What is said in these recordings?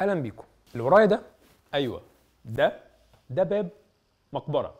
أهلا بيكم. اللي ورايا ده؟ أيوه. ده ده باب مقبرة.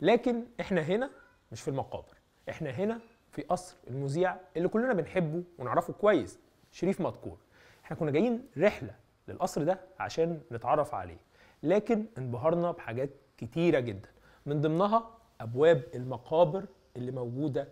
لكن إحنا هنا مش في المقابر. إحنا هنا في قصر المذيع اللي كلنا بنحبه ونعرفه كويس شريف مدكور إحنا كنا جايين رحلة للقصر ده عشان نتعرف عليه. لكن انبهرنا بحاجات كتيرة جدا. من ضمنها أبواب المقابر اللي موجودة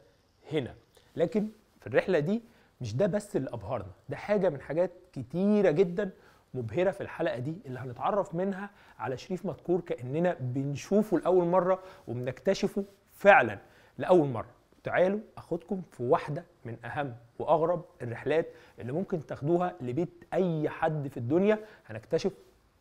هنا. لكن في الرحلة دي مش ده بس اللي أبهرنا ده حاجة من حاجات كتيرة جدا مبهرة في الحلقة دي اللي هنتعرف منها على شريف مدكور كأننا بنشوفه لأول مرة وبنكتشفه فعلا لأول مرة. تعالوا أخدكم في واحدة من أهم وأغرب الرحلات اللي ممكن تاخدوها لبيت أي حد في الدنيا. هنكتشف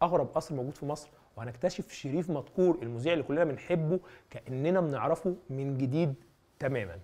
أغرب قصر موجود في مصر وهنكتشف شريف مدكور المذيع اللي كلنا بنحبه كأننا بنعرفه من جديد تماما.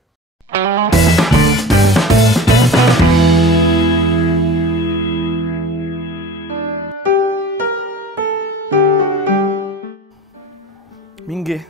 مين جه؟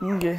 مين جه؟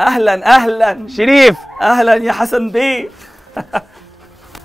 أهلا أهلا شريف أهلا يا حسن بيه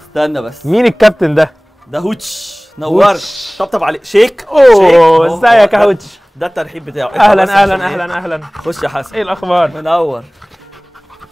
استنى بس. مين الكابتن ده؟ ده هوتش. نورت هوتش. طبطب عليه شيك. أوه ازيك يا هوتش ده الترحيب بتاعه. أهلا أهلا عشان إيه؟ أهلا أهلا. خش يا حسن. إيه الأخبار؟ منور.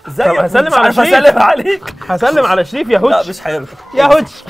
ازيك طب هسلم على شريف. اسلم عليك. هسلم على شريف يا لا هوتش. مش هيرضى يا هوتش.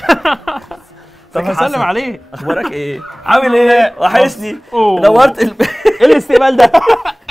طب هسلم؟ عليه أخبارك إيه؟ عامل إيه؟ وحشني. نورت البيت إيه الاستقبال ده؟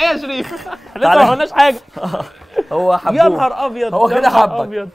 إيه يا شريف؟ إحنا لسه. ما عملناش حاجة. هو حبوب. يا نهار أبيض هو كده حبك.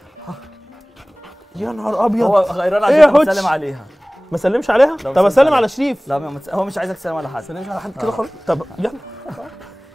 يا نهار أبيض. هو غيران إيه عشان؟ تسلم عليها. ما سلمش عليها؟ طب أسلم. على شريف. لا ما- هو مش عايزك تسلم على حد. سلمش على حد كده خلاص طب يلا.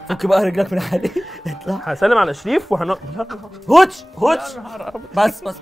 فك بقى رجلك من عليه. اطلع. هسلم على شريف وهن هوتش هوتش. بس بس.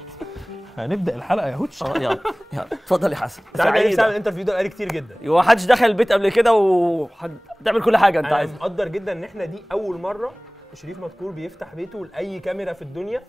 هنبدأ الحلقة يا هوتش. آه يلا يلا. اتفضل يا حسن. تعالى سعيد ال interview ده بقالي كتير جدا. هو محدش دخل البيت قبل كده وحد تعمل كل حاجة انت أنا عايز مقدر جدا إن إحنا دي أول مرة شريف مدكور بيفتح بيته لأي كاميرا في الدنيا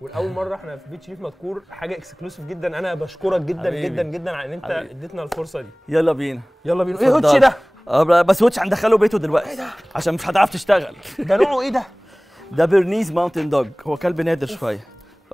والأول مرة إحنا في بيت شريف مدكور حاجة exclusive جدا. أنا بشكرك جدا حبيبي. جدا جدا على إن أنت حبيبي. اديتنا الفرصة دي. يلا بينا. يلا بينا. إيه. هوتش ده؟ آه بس هوتش هندخله بيته دلوقتي. عشان مش هتعرف تشتغل. ده نوعه إيه ده؟ ده Bernese Mountain Dog هو كلب نادر شوية.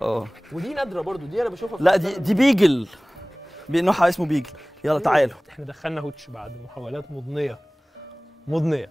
آه. ودي نادرة برضو دي أنا بشوفها في لا دي دي Beagle. بي- نوعها اسمه Beagle. يلا تعالوا. إحنا دخلنا هوتش بعد محاولات مضنية. مضنية.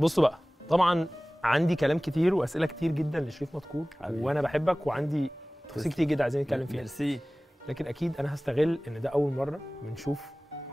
بصوا بقى طبعا عندي كلام كتير وأسئلة كتير جدا لشريف مدكور حبيبي. وأنا بحبك وعندي تفاصيل كتير جدا عايزين نتكلم فيها. ميرسي. لكن أكيد أنا هستغل إن ده أول مرة بنشوف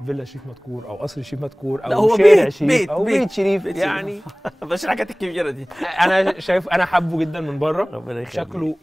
فيلا شريف مدكور أو قصر شريف مدكور أو هو شارع بيت- شريف بيت- أو بيت- بيت شريف بيت يعني. بس الحاجات الكبيرة دي. أنا شايف أنا حابه جدا من بره. ربنا يخليك. شكله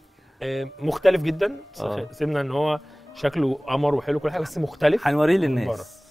مختلف جدا آه. سيبنا إن هو شكله قمر وحلو كل حاجة بس مختلف هنوريه. للناس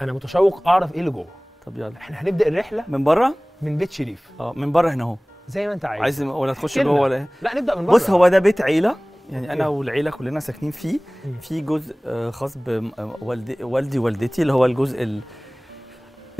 أنا متشوق أعرف إيه اللي جوه طب يلا إحنا هنبدأ الرحلة من بره من بيت شريف آه من بره هنا أهو زي ما أنت عايز, عايز ولا تخش. جوه ولا إيه لا نبدأ من بره بص هو ده بيت عيلة يعني أنا. والعيلة كلنا ساكنين فيه. في جزء آه، خاص بوالدي والدي ووالدتي اللي هو الجزء ال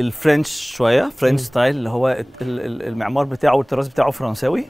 ال French شوية French. style اللي هو ال- ال- المعمار بتاعه والطراز بتاعه فرنساوي.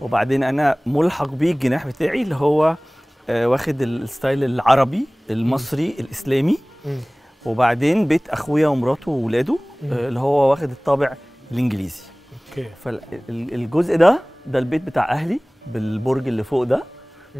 وبعدين أنا ملحق بيه الجناح بتاعي اللي هو آه، واخد ال- ال style العربي المصري الإسلامي. وبعدين بيت أخويا ومراته وولاده مم. آه، اللي هو واخد الطابع الإنجليزي. okay. فالجزء ده ده البيت بتاع أهلي بالبرج اللي فوق ده.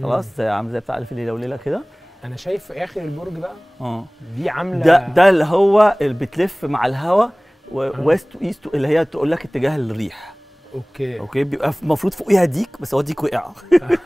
خلاص عامل زي بتاع ألف ليلة وليلة كده. أنا شايف في آخر البرج بقى آه. دي عاملة ده ده اللي هو اللي بتلف مع الهواء west east اللي هي تقول لك اتجاه الريح. okay. okay؟ بيبقى المفروض فوقيها ديك بس هو ديك وقع.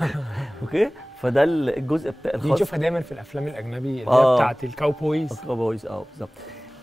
okay؟ فده الجزء بتاع دي الخاص. نشوفها دايما في الأفلام الأجنبي اللي هي آه. بتاعت ال cowboys. boys آه بالظبط.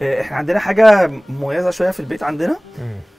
آه، إحنا عندنا حاجة مميزة شوية في البيت عندنا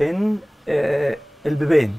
إن آه، البيبان.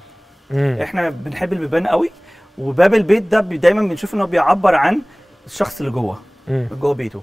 إحنا بنحب البيبان قوي وباب البيت ده دايما بنشوف ان هو بيعبر عن الشخص اللي جوه جوه بيته.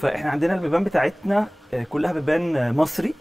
فإحنا عندنا البيبان بتاعتنا آه، كلها بيبان آه، مصري.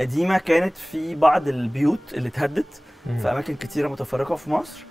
قديمة كانت في بعض البيوت اللي اتهدت. في أماكن كتيرة متفرقة في مصر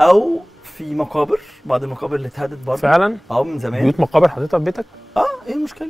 أو في مقابر بعض المقابر اللي اتهدت برضه. فعلا؟ أه من زمان. بيوت مقابر حاططها في بيتك؟ أه إيه المشكلة؟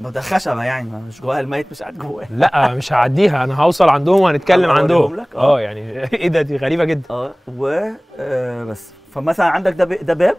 ما ده خشبة يعني مش جواها الميت مش قاعد جواه لا مش هعديها أنا هوصل عندهم وهنتكلم عندهم. لك؟ أه. يعني إيه ده؟ دي غريبة جدا. أه و آه بس. فمثلا عندك ده ده باب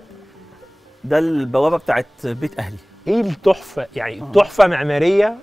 ده البوابة بتاعت بيت أهلي. إيه التحفة؟ يعني آه. تحفة معمارية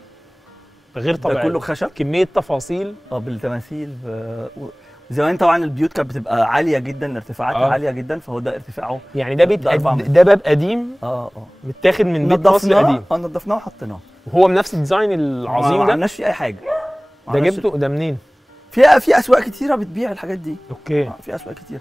غير ده طبيعية. كله خشب؟ كمية تفاصيل. أه بالتماثيل ب... زمان طبعا البيوت كانت بتبقى عالية جدا ارتفاعاتها آه. عالية جدا فهو ده ارتفاعه. يعني ده بيت ده قد- باب قديم آه آه. متاخد من بيت مصري نضفناه قديم. آه نضفناه وحطيناه. وهو بنفس ال design ما العظيم ده؟ عملناش فيه أي حاجة. ما ده جبته؟ ده منين؟ في في أسواق كتيرة بتبيع الحاجات دي. okay. آه، في أسواق كتير.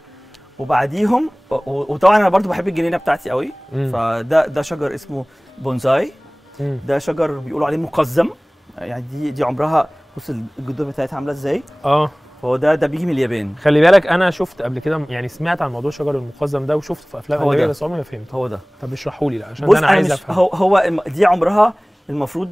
وبعديهم وطبعا أنا برضو بحب الجنينة بتاعتي قوي. مم. فده ده شجر اسمه بونزاي. مم. ده شجر بيقولوا عليه مقزم. يعني دي دي عمرها بص الجذور بتاعتها عاملة إزاي؟ آه. هو ده ده بيجي من اليابان. خلي بالك أنا شفت قبل كده يعني سمعت عن موضوع شجر المقزم ده وشفته في أفلام هو ده. بس عمري ما فهمته هو ده. طب اشرحوا لي عشان بص أنا عايز أفهم. هو هو دي عمرها المفروض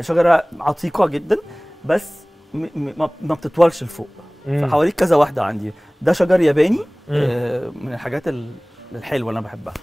شجرة عتيقة جدا بس ما بتطولش لفوق. فحواليك كذا واحدة عندي. ده شجر ياباني. آه، من الحاجات ال- الحلوة اللي أنا بحبها.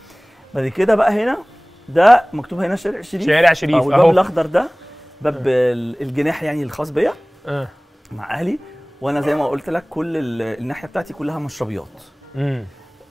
بعد كده بقى هنا ده مكتوب هنا شارع شريف. شارع شريف أو الباب أهو. الأخضر ده باب ال- الجناح يعني الخاص بيا. آه. مع أهلي. وأنا زي ما قلت لك كل ال- الناحية بتاعتي كلها مشربيات. امم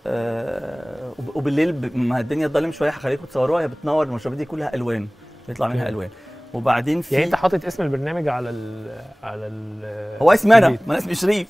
آه وب- وبالليل ما الدنيا ضلم شوية هخليكم تصوروها هي بتنور المشربيات دي كلها ألوان بيطلع منها. ألوان. وبعدين في يعني انت حاطط اسم البرنامج على ال على ال هو اسمي أنا. ما أنا اسمي شريف.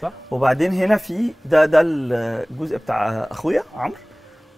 صح. وبعدين هنا في ده ده الجزء بتاع أخويا عمرو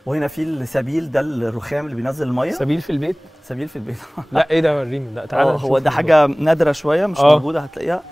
وهنا في السبيل ده الرخام اللي بينزل المية. سبيل في البيت؟ سبيل في البيت. لا إيه ده وريني. لا تعالى آه نشوف هو ده. حاجة نادرة شوية مش آه. موجودة هتلاقيها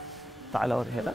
تعالى اوريها لك.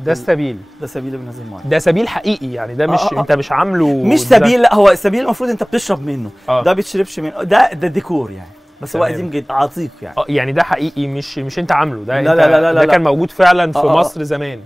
ده السبيل ده سبيل بينزل الميه ده سبيل حقيقي يعني. ده مش آه، آه. انت مش عامله مش ده- سبيل لا هو السبيل المفروض انت بتشرب منه. آه. ده بيتشربش منه. ده ده ديكور يعني. بس هو. قديم جدا عتيق يعني. آه يعني ده حقيقي مش مش انت عامله. ده لا انت لا لا لا ده لا. كان موجود فعلا في آه، آه. مصر زمان.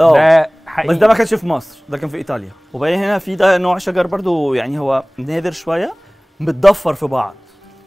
آه. ده حقيقي. بس ده ما كانش في مصر ده كان في إيطاليا. وبعدين هنا في ده نوع شجر برضو يعني هو نادر شوية متضفر في بعض.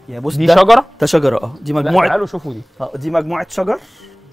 يعني بص دي ده شجرة؟ ده شجرة آه. دي مجموعة تعالوا شوفوا دي. آه، دي مجموعة شجر.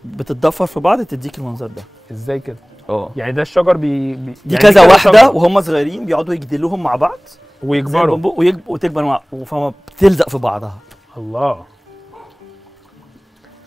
بتتضفر في بعض تديك المنظر ده. إزاي كده؟ آه. يعني ده الشجر بي, بي دي يعني كذا واحدة وهم صغيرين بيقعدوا يجدلوهم مع بعض. ويكبروا. ويكب- وتكبر مع فما بتلزق في بعضها. الله.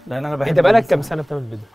لأن أنا بحب انت بقالك ال- كام سنة بتعمل فيديو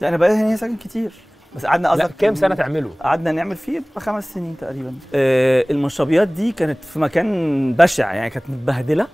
لا أنا بقالي هنا ساكن كتير. بس قعدنا لا قصدك كام سنة تعمله؟ قعدنا نعمل فيه بقى خمس سنين تقريبا. آه المشربيات دي كانت في مكان بشع يعني كانت متبهدلة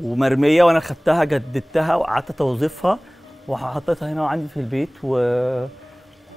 ومرمية وأنا خدتها جددتها وقعدت توظيفها وحطيتها هنا عندي في البيت و...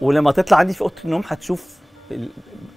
ولما تطلع عندي في أوضة النوم هتشوف ال...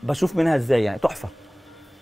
بشوف منها إزاي يعني. تحفة.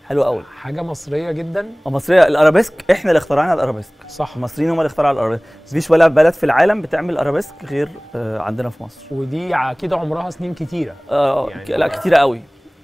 حلوة قوي حاجة مصرية جدا؟ المصريه الأرابيسك إحنا اللي اخترعنا الأرابيسك. صح. المصريين هم اللي اخترعوا الأرابيسك. مفيش ولا بلد في العالم بتعمل أرابيسك غير آه عندنا في مصر. ودي أكيد عمرها سنين كتيرة. آه يعني يعني لا كتيرة قوي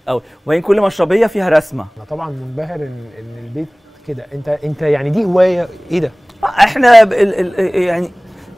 قوي وبعدين كل مشربية فيها رسمة. أنا طبعا منبهر إن إن البيت كده. أنت أنت يعني دي هواية إيه ده؟ إحنا ال ال يعني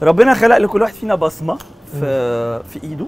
ربنا خلق لكل واحد فينا بصمة في في إيده.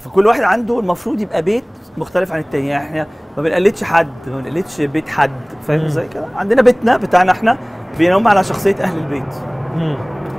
فكل واحد عنده المفروض يبقى بيت مختلف عن التاني. يعني إحنا ما بنقلدش حد ما بنقلدش بيت حد. فاهم مم. إزاي كده؟ عندنا بيتنا بتاعنا إحنا بينهم على شخصية أهل البيت.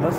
بس.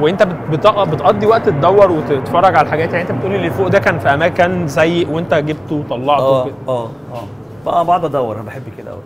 وانت بت- بت- بتقضي وقت تدور وتتفرج على الحاجات. يعني انت بتقولي اللي فوق ده كان في أماكن سيء وانت جبته وطلعته آه. آه آه. بقى بقعد أدور أنا بحب كده قوي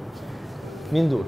مين دول؟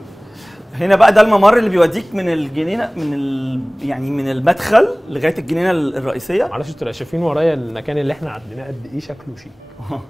هنا بقى ده الممر اللي بيوديك من الجنينة من ال يعني من المدخل لغاية الجنينة الرئيسية. معلش أنتوا شايفين ورايا المكان اللي إحنا عديناه قد إيه شكله شيك. وقد إيه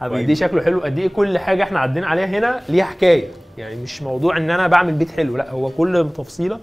حبيبي شكله حلو قد إيه كل حاجة إحنا عدينا عليها هنا ليها حكاية. يعني مش موضوع إن أنا بعمل بيت حلو لا هو كل تفصيلة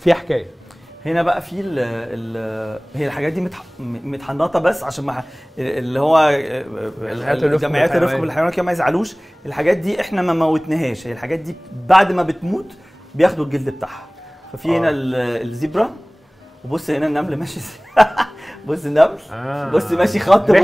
فيها حكاية. هنا بقى في ال ال هي الحاجات دي متح... متحنطة بس عشان ما اللي هو جمعيات الرفق جمعيات الرفق بالحيوان. بالحيوان كده ما يزعلوش. الحاجات دي إحنا ما موتناهاش. هي الحاجات دي بعد ما بتموت بياخدوا الجلد بتاعها. ففي هنا آه. ال- الزبرة وبص هنا النمل ماشي. بص النمل. آه. بص ماشي خط. طب-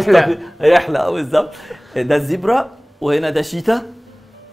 رحلة آه بالظبط. ده الزبرة وهنا ده شيتا.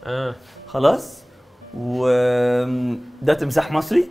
آه. خلاص. وده تمساح مصري.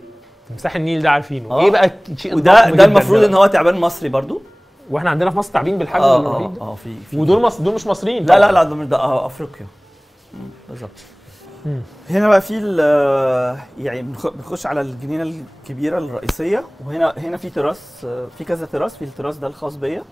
تمساح النيل ده عارفينه آه. إيه بقى الشيء وده ده المفروض؟ إن هو تعبان مصري برضو وإحنا عندنا في مصر تعبين بالحجم آه الرهيب آه آه في في ودول مصر دول مش مصريين لا لا. لا ده مش ده آه أفريقيا بالظبط. هنا بقى في ال- يعني بنخ- بنخش على الجنينة الكبيرة الرئيسية وهنا هنا في تراس آه، في كذا تراس في التراس ده الخاص بيا.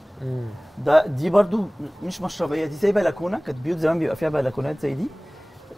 ده دي برضو مش مشربية دي زي بلكونة كانت بيوت زمان بيبقى فيها بلكونات زي دي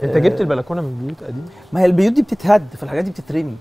أنت آه. جبت البلكونة من بيوت قديمة ما هي البيوت دي بتتهد فالحاجات دي بتترمي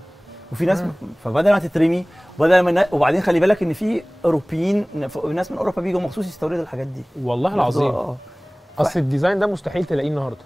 وفي ناس مم. فبدل ما تترمي وبدل ما وبعدين خلي بالك إن في أوروبيين ناس من أوروبا بيجوا مخصوص يستوردوا الحاجات دي. والله العظيم. آه. أصل ال design ده مستحيل تلاقيه النهارده.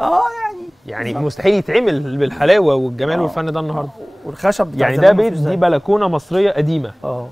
آه يعني يعني. مستحيل يتعمل بالحلاوة والجمال آه. والفن ده النهارده. والخشب يعني ده بيت دي بلكونة مصرية قديمة. آه.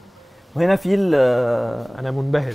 وهنا في ال- أنا منبهر.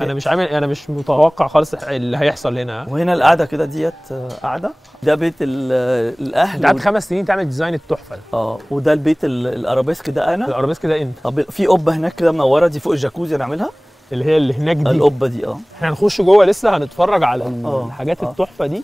أنا مش عامل أنا مش متوقع خالص اللي هيحصل هنا. وهنا القعدة كده ديت آه، قعده ده بيت ال- الأهل انت قعدت خمس سنين تعمل design التحفة آه وده البيت ال- الأرابيسك ده أنا. الأرابيسك ده أنت. طب في قبة هناك كده منورة دي فوق الجاكوزي نعملها؟ اللي هي اللي هناك دي. القبة دي آه. إحنا هنخش جوه لسه هنتفرج على آه، الحاجات آه. التحفة دي.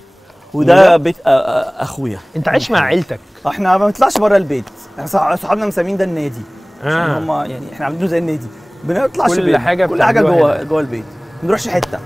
وده بيت أخويا. أنت عايش مع عيلتك. إحنا ما بنطلعش بره البيت. إحنا صح- صحابنا مسمين ده النادي. آه. هم يعني إحنا عاملينه زي النادي. بنطلعش كل. حاجة كل حاجة جوه. جوه البيت. ما بنروحش حتة.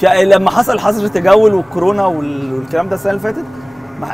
في لما حصل حظر تجول والكورونا وال- والكلام ده السنة اللي فاتت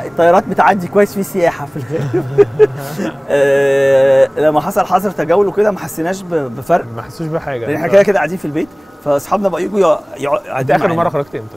الطيارات بتعدي كويس في سياحة في الغالب. آه، لما حصل حظر تجول وكده ما حسيناش بفرق. ما حسوش بحاجة. لأن إحنا كده كده قاعدين في البيت فأصحابنا بقى يجوا يقع- يقعدوا آخر. مرة خرجت إمتى؟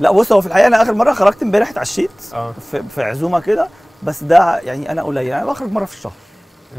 لا بص هو في الحقيقة أنا آخر مرة خرجت امبارح اتعشيت آه. في, في عزومة كده بس ده يعني أنا قليل. يعني بخرج مرة في الشهر.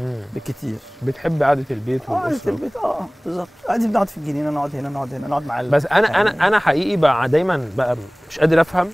مم. بالكتير بتحب قعدة البيت آه في والأسرة؟ البيت آه بالظبط. قاعدين بنقعد في الجنينة نقعد هنا نقعد هنا نقعد مع بس أنا يعني- أنا أنا حقيقي بقى دايما بقى مش قادر أفهم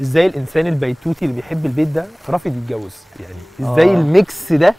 إزاي الإنسان البيتوتي اللي بيحب البيت ده رافض يتجوز. يعني إزاي آه. ال mix ده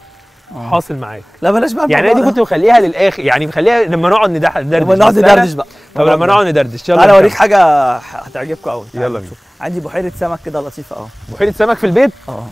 آه. حاصل معاك؟ لا بلاش بقى يعني أنا دي كنت مخليها للآخر يعني مخليها لما نقعد. ندردش لما نقعد ندردش بقى. طب لما نقعد ندردش يلا نكمل. أوريك حاجة هتعجبكم قوي يلا بينا. عندي بحيرة سمك كده لطيفة قوي بحيرة سمك في البيت؟ آه.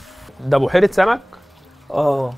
ده بحيرة سمك؟ آه.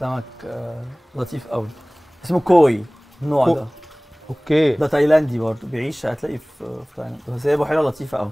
سمك آه لطيف قوي. اسمه كوي النوع كو- ده. أوكي. ده تايلاندي برضه بيعيش هتلاقيه في في تايلاند. بس هي بحيرة لطيفة قوي.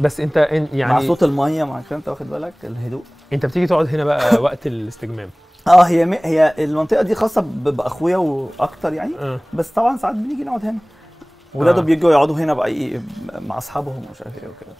بس أنت إن- يعني مع صوت المية مع كده انت واخد بالك؟ الهدوء. أنت بتيجي تقعد هنا بقى وقت الاستجمام. آه هي م... هي المنطقة دي خاصة. بأخويا وأكتر يعني. آه. بس طبعا ساعات بنيجي نقعد هنا. ولاده آه. بيجوا يقعدوا هنا بقى مع أصحابهم ومش عارف إيه وكده.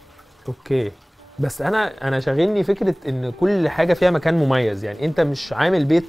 أوكي. بس أنا أنا شاغلني فكرة إن كل حاجة فيها مكان مميز. يعني أنت مش عامل بيت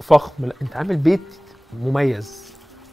فخم لا أنت عامل بيت مميز.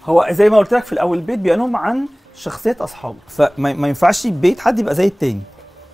هو زي ما قلت لك في الأول البيت بينم عن شخصية اصحابه فما ما ينفعش بيت حد يبقى زي التاني.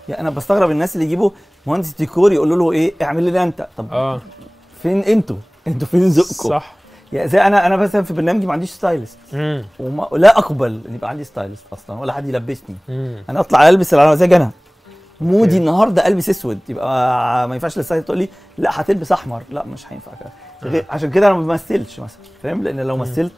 يعني أنا بستغرب الناس اللي يجيبوا مهندس ديكور يقولوا له إيه اعمل لنا أنت. طب آه. فين أنتوا؟ أنتوا فين ذوقكم؟ صح. يعني زي أنا أنا مثلا في برنامجي ما عنديش stylist. وما لا أقبل إن يبقى عندي stylist أصلا ولا حد يلبسني. امم أنا أطلع ألبس على مزاج أنا مودي النهارده ألبس أسود. يبقى ما ينفعش ال stylist تقول لي لا هتلبس أحمر. لا مش هينفع كده. غير عشان كده أنا ما بمثلش مثلا فاهم؟ لأن لو. مثلت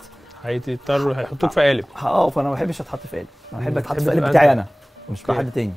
هيضطروا هيحطوك في قالب. آه فأنا ما بحبش أتحط في قالب. أنا بحب. أتحط في تبقى بتاعي. أنا مش بتاع أوكي. حد تاني.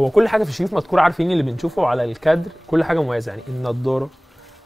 هو كل حاجة في شريف مدكور عارفين اللي بنشوفه على ال fr cadre؟ كل حاجة مميزة يعني. النضارة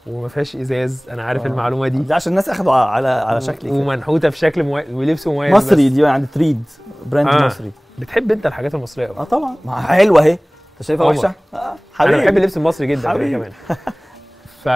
وما فيهاش إزاز. أنا عارف آه. المعلومة دي. دي عشان الناس أخدوا على على شكلي كده. ومنحوتة في شكل مميز ولبس مميز مصري بس. دي عند trade brand آه. مصري. بتحب أنت الحاجات المصرية قوي آه طبعا. حلوة أهي. أنت شايفها. وحشة؟ أنا حبيبي بحب اللبس المصري جدا. كمان ف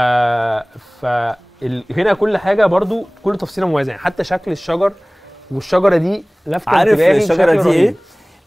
ف ال... هنا كل حاجة برضو كل تفصيله مميزه يعني حتى شكل الشجر والشجرة دي لفته عارف الشجرة دي إيه؟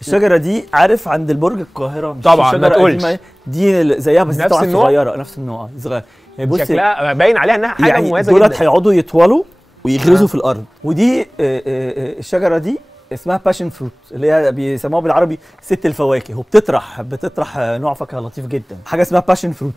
الشجرة دي عارف عند البرج القاهرة مش طبعاً، تقولش. قديمة دي زيها بس طبعا؟ صغيرة نفس النوع صغيرة يعني بص شكلها باين عليها إنها حاجة يعني مميزة دولت هيقعدوا يطولوا ويغرزوا آه. في الأرض ودي آه، آه، آه، الشجرة دي اسمها passion fruit اللي هي بيسموها بالعربي ست الفواكه وبتطرح بتطرح نوع فاكهة لطيف جدا. حاجة اسمها passion fruit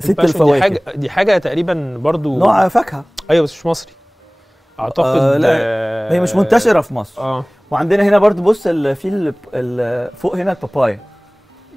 ست ال passion دي الفواكه. حاجة دي حاجة تقريبا برضو نوع فاكهة. أيوه بس مش مصري. أعتقد آه، لا، آه، هي مش منتشرة في مصر. آه. وعندنا هنا برضو بص ال- في ال- ال- فوق هنا البابايا.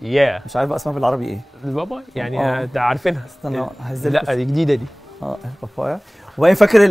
يا مش عارف بقى اسمها بالعربي إيه. البابا يعني آه. آه، ده عارفينها. استنى لا دي جديدة دي. آه البابايا. وبعدين فاكر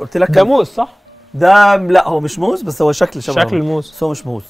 قلت لك موز صح؟ ده لا هو مش موز بس هو شكل شبه شكل الموز. بس هو مش موز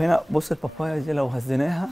هنا بص البابايا دي لو هزيناها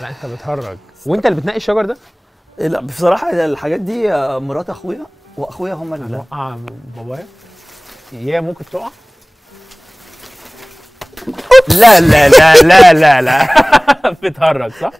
لا انت بتهرج. وانت اللي بتنقي الشجر ده؟ لا بصراحة الحاجات دي آه، مرات أخويا وأخويا هم اللي هتوقع بابايا. يا ممكن تقع؟ لا لا لا لا لا لا. بتهرج صح؟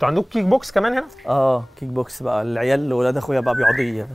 أنتوا عندكم kick box كمان هنا؟ آه kick box بقى. العيال ولاد أخويا بقى بيقعدوا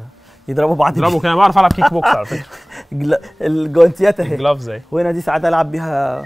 يضربوا بعض اضربوا كده. بعرف ألعب kick box على فكرة. الجوانتيات أهي. glove زي وهنا دي ساعات ألعب بيها.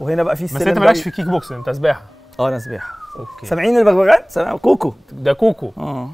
وهنا بقى في بس أنت مالكش في kick box أنت سباحة. آه أنا سباحة. أوكي. سامعين البغبغان؟ كوكو. ده كوكو. آه.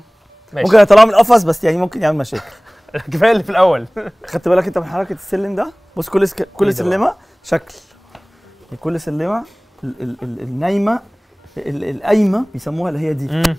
ماشي. ممكن يطلعوا من القفص بس يعني ممكن يعمل مشاكل. كفاية اللي في الأول. خدت بالك أنت من حركة السلم ده؟ بص كل سك... إيه كل ده سلمة شكل. يعني كل سلمة ال... ال... ال... النايمة ال... القايمة بيسموها اللي هي دي. امم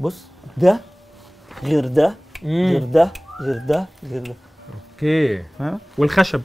بص ده غير ده غير ده غير ده غير ده. أوكي. فاهم والخشب.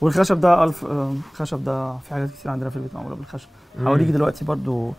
والخشب ده ألف آه، الخشب ده في حاجات كتير عندنا في البيت معمولة بالخشب. هوريك دلوقتي برضو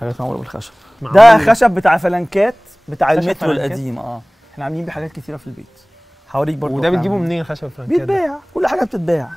حاجات معمولة بالخشب. ده خشب بتاع فلنكات بتاع المترو؟ القديم آه. إحنا عاملين بيه حاجات كتيرة في البيت. هوريك برضه وده بتجيبه. منين خشب الفلانكات ده؟ بيتباع. كل حاجة بتتباع.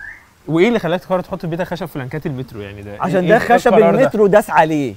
وإيه اللي خلاك تقرر تحط في بيتك خشب فلانكات المترو يعني ده؟ عشان إيه- ده إيه خشب؟ المترو داس عليه.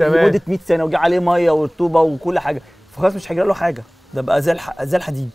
لمدة 100 سنة وجه عليه مية ورطوبة وكل حاجة. فخلاص مش هيجرى له حاجة. ده بقى زي الح... زي الحديد.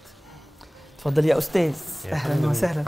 اتفضل يا أستاذ. أهلا. وسهلا.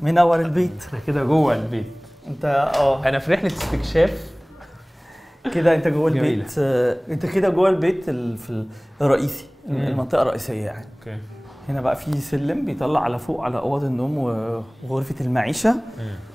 منور البيت. إحنا كده جوه البيت. انت آه. أنا في رحلة استكشاف. كده انت جوه. البيت. آه، انت كده جوه البيت ال- في ال- الرئيسي. المنطقة الرئيسية يعني. أوكي. هنا بقى في سلم بيطلع على فوق على أوض النوم وغرفة المعيشة.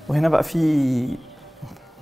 وهنا بقى في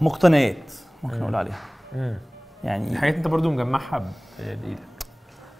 مقتنيات ممكن مم. نقول عليها. يعني الحاجات أنت برضو مجمعها بايدك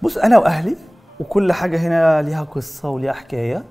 بص أنا وأهلي وكل حاجة هنا ليها قصة وليها حكاية.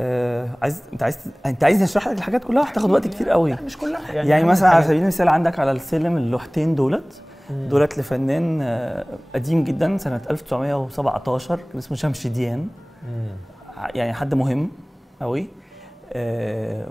آه عايز أنت عايز أنت عايز أشرح لك الحاجات كلها؟ هتاخد وقت كتير قوي. لا مش كلها. يعني, يعني مثلا على. سبيل المثال عندك على السلم اللوحتين دولت. دولت لفنان آه، قديم جدا سنة 1917 كان اسمه شمس ديان. يعني حد مهم قوي آه،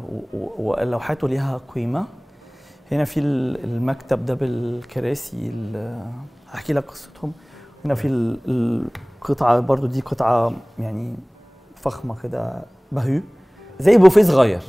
ولوحاته ليها قيمة. هنا في ال- المكتب ده بالكراسي ال- هحكي لك قصتهم. هنا في ال- القطعة برضو دي قطعة يعني فخمة كده بهو زي بوفيه صغير.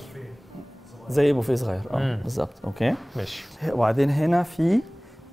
زي بوفيه صغير آه. بالظبط أوكي. ماشي. وبعدين هنا في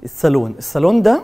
الصالون. الصالون ده.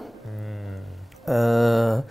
آه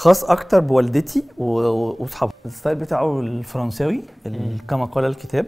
خاص أكتر بوالدتي وأصحابها. ال style بتاعه الفرنساوي ال- كما قال الكتاب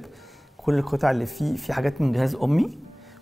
كل القطع اللي فيه في حاجات من جهاز أمي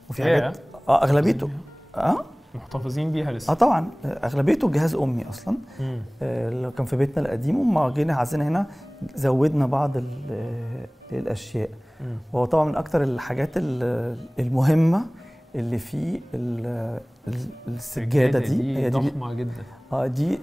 وفي. حاجات آه أغلبيته. آه؟ محتفظين بيها آه لسه طبعا. آه، أغلبيته جهاز أمي أصلا. آه اللي كان في بيتنا القديم. وما جينا عزينا هنا زودنا بعض ال- الأشياء. مم. وهو طبعا من أكتر الحاجات ال- المهمة اللي في ال- ال- السجادة دي هي دي ضخمة جدا. آه دي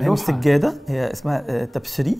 هي. مش سجادة هي اسمها آه، تبسري.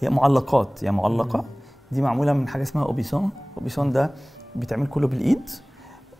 هي معلقات يعني معلقة. مم. دي معمولة من حاجة اسمها أوبيسون. أوبيسون ده بيتعمل كله بالإيد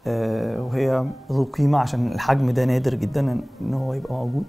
آه، وهي ذو قيمة عشان الحجم ده نادر جدا ان هو يبقى موجود.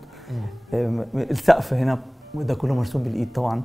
آم، السقف هنا ده كله مرسوم بالإيد طبعا.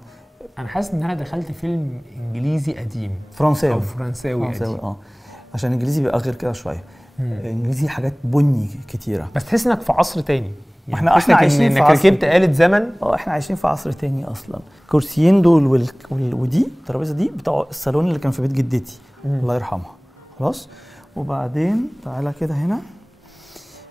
أنا حاسس إن أنا دخلت فيلم إنجليزي قديم. أو فرنساوي فرنساوي فرنساوي قديم آه. عشان الانجليزي بيبقى غير كده شوية. الانجليزي حاجات بني كتيرة. بس تحس إنك في عصر تاني. يعني إحنا إنك- عايشين في انك عصر ركبت آلة زمن. آه إحنا عايشين في عصر تاني أصلا. الكرسيين دول وال... وال... ودي الترابيزة دي بتوع الصالون اللي كان في بيت جدتي. مم. الله يرحمها. خلاص؟ وبعدين تعالى كده هنا.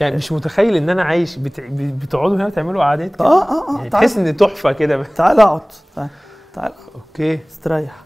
يعني مش متخيل إن أنا عايش بت... بتقعدوا هنا تعملوا قعدات كده؟ آه آه آه يعني تحس إن تحفة كده تعالى أقعد. تعالى تعالى أوكي. استريح.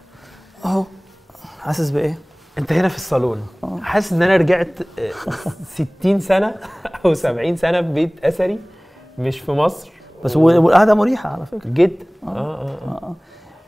أهو. حاسس بإيه؟ انت هنا في الصالون آه. حاسس إن أنا رجعت آه، 60 سنة أو 70 سنة في بيت أثري مش في مصر بس و- والقعده مريحة على فكرة جدا آه. آه آه, آه. آه آه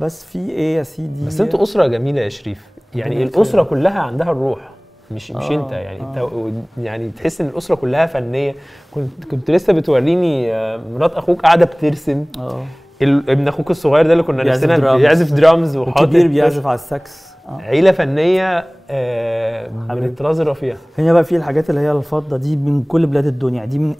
بس في إيه يا سيدي بس أنتوا أسرة جميلة يا شريف يعني الأسرة. كلها عندها الروح مش مش آه، أنت يعني أنت آه. يعني تحس إن الأسرة كلها فنية كنت كنت لسه بتوريني آه، مرات أخوك قاعدة بترسم آه ال- ابن أخوك الصغير ده اللي كنا نفسنا. بيعزف درامز وحاطط بيعزف على الساكس عيلة فنية آه، من حبيبي. الطراز الرفيع هنا بقى في الحاجات اللي هي الفضة دي من كل بلاد الدنيا دي من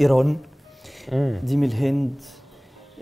إيران مم. دي من الهند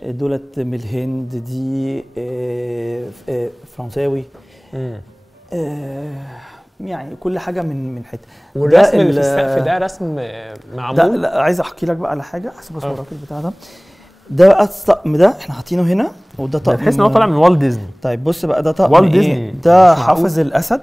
دولت من الهند دي آه، آه، فرنساوي. آه، يعني كل حاجة من من حتة والرسم اللي في ال- السقف ده رسم آه، ده معمول لا عايز أحكي لك بقى على حاجة حسب آه. وراك البتاع ده ده بقى الطقم ده إحنا حاطينه هنا وده طقم تحس إن هو طالع من والت ديزني طيب بص بقى ده طقم والت إيه؟ ديزني. ده مش معقول. حافظ الأسد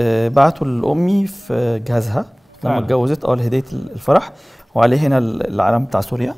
آه، بعته لأمي في جهازها لما. اتجوزت آه لهدية الفرح وعليه هنا العلم بتاع سوريا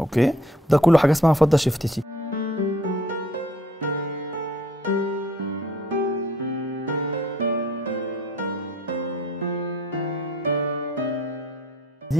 أوكي ده كله حاجة اسمها فضة دي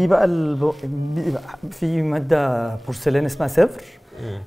بقى الب... دي بقى في مادة بورسلين اسمها سيفر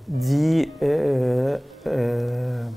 دي آه آه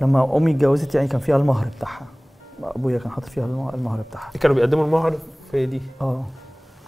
لما أمي اتجوزت يعني كان فيها المهر بتاعها. أبويا كان حاطط فيها الم- المهر بتاعها. كانوا بيقدموا المهر في دي؟ آه.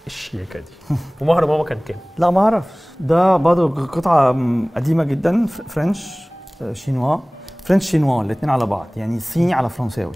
الشيك دي. ومهر ماما كان كام؟ لا ما أعرفش. ده برضه قطعة قديمة جدا French آه، chinois. French chinois الاثنين على بعض. يعني صيني على فرنساوي.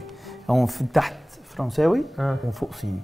هو في تحت فرنساوي آه. وفوق صيني.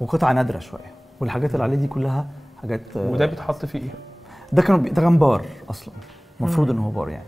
وقطعة نادرة شوية. والحاجات اللي عليه دي كلها حاجات آه، وده بيتحط فيه إيه؟ ده بي- ده كان بار أصلا المفروض. إن هو بار يعني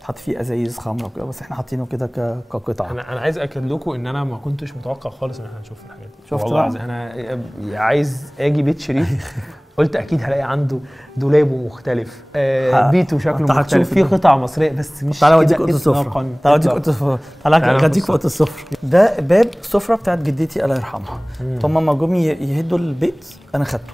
تحط فيه أزايز خمرة وكده بس إحنا حاطينه كده كقطعه أنا أنا عايز أكد لكم إن أنا ما كنتش متوقع خالص إن إحنا هنشوف الحاجات دي شفت والله بقى؟ أنا عايز آجي بيت شريف قلت أكيد هلاقي عنده دولابه مختلف آه. بيته شكله هتشوف مختلف. في ده. قطع مصرية بس مش تعالى أوديك أوضة السفره إطلاقاً. تعالى أوديك. أوضة السفره تعالى اوديك أوضة السفره ده باب السفره بتاعت جدتي الله يرحمها. مم. فهم لما جم يهدوا البيت أنا خدته.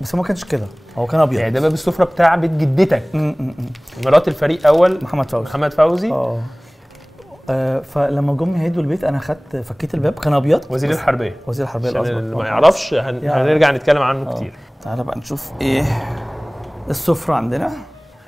بس هو ما كانش كده. هو كان أبيض. يعني ده باب السفرة بتاع بيت جدتك. مرات الفريق أول محمد فوزي. محمد فوزي. آه. آه، فلما جم يهدوا البيت أنا خدت فكيت الباب. كان أبيض. وزير الحربية. وزير الحربية الاسبق اللي ما يعرفش هن... هنرجع نتكلم عنه آه. كتير. تعالى بقى نشوف إيه السفرة عندنا.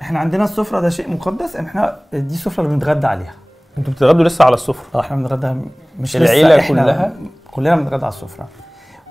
إحنا عندنا السفرة ده شيء مقدس إحنا دي السفرة اللي بنتغدى عليها. أنتوا بتتغدوا لسه على السفرة؟ آه إحنا بنتغدى مش العيلة لسه إحنا كلها؟ كلنا بنتغدى على السفرة.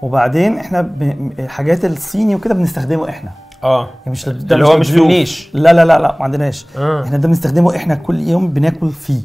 وبعدين إحنا ب... الحاجات الصيني وكده بنستخدمه إحنا. آه. يعني مش ده اللي هو مش في. النيش لا لا لا لا ما عندناش. آه. إحنا ده بنستخدمه إحنا كل يوم بناكل فيه.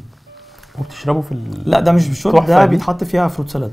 وبتشربوا في ال... لا ده مش بشرب ده. بيتحط فيها فروت سالاد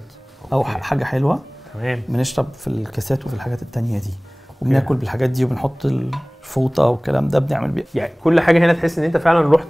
أو حاجة حلوة. تمام. بنشرب في الكاسات وفي الحاجات التانية دي. وبناكل بالحاجات دي وبنحط الفوطة والكلام ده بنعمل بيه. يعني كل حاجة هنا تحس إن أنت فعلا رحت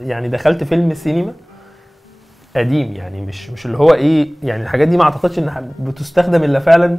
يعني دخلت فيلم سينما قديم يعني مش مش اللي هو إيه يعني الحاجات دي ما أعتقدش انها بتستخدم إلا فعلا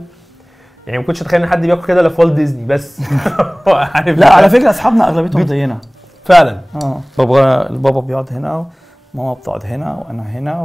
يعني ما كنتش أتخيل إن حد بياكل كده إلا في والت ديزني بس. عارف. لا على فكرة أصحابنا أغلبيتهم زينا. فعلا. آه. بابا البابا بيقعد هنا ماما بتقعد هنا وأنا هنا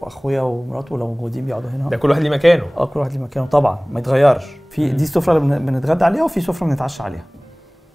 واخويا ومراته لو موجودين بيقعدوا هنا. ده كل واحد ليه مكانه. آه كل واحد ليه مكانه طبعا ما يتغيرش. في دي السفره اللي بن- بنتغدى عليها وفي سفرة بنتعشى عليها.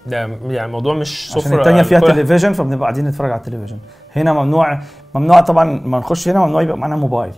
ده يعني الموضوع مش سفرة عشان التانية فيها تلفزيون فبنبقى قاعدين نتفرج على التلفزيون. هنا ممنوع ممنوع طبعا ما نخش هنا ممنوع يبقى معانا موبايل.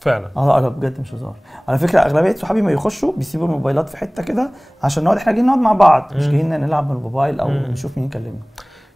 فعلا. آه لا بجد مش هزار. على فكرة أغلبية صحابي ما يخشوا بيسيبوا الموبايلات في حتة كده عشان نقعد إحنا جايين نقعد مع بعض. مش. جايين نلعب بالموبايل أو مم. نشوف مين يكلمنا.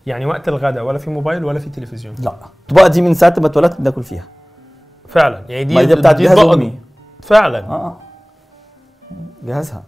يعني وقت الغداء ولا في موبايل ولا في تلفزيون؟ لا. الطبقه دي من ساعة ما اتولدت بناكل فيها. فعلا. يعني دي دي بتاعت بقى- امي فعلا. آه آه. جهازها.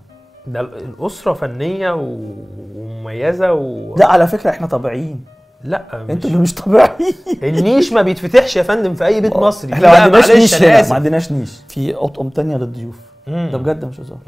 ده الأسرة فنية ومميزة و لا على فكرة إحنا طبيعيين. لا مش- أنتوا اللي مش طبيعيين. النيش ما بيتفتحش يا فندم في أي بيت مصري. إحنا ما عندناش نيش هنا. ما عندناش نيش. في أطقم تانية للضيوف. ده بجد مش هزار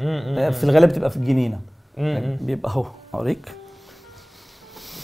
في الغالب بتبقى في الجنينة. بيبقى اهو اوريك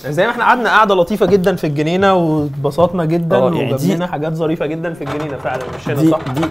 زي ما إحنا قعدنا قعدة لطيفة جدا في الجنينة واتبسطنا جدا آه، يعني لنا حاجات ظريفة جدا في الجنينة فعلا مش هنا صح؟ دي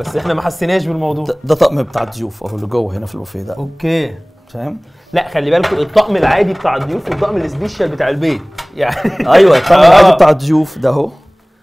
بس إحنا ما حسيناش بالموضوع. ده, ده طقم بتاع الضيوف اهو اللي جوه هنا في البوفيه ده. أوكي. فاهم؟ لا خلي بالكم الطقم العادي بتاع الضيوف والطقم ال special بتاع البيت. يعني أيوه الطقم آه. العادي بتاع الضيوف ده أهو.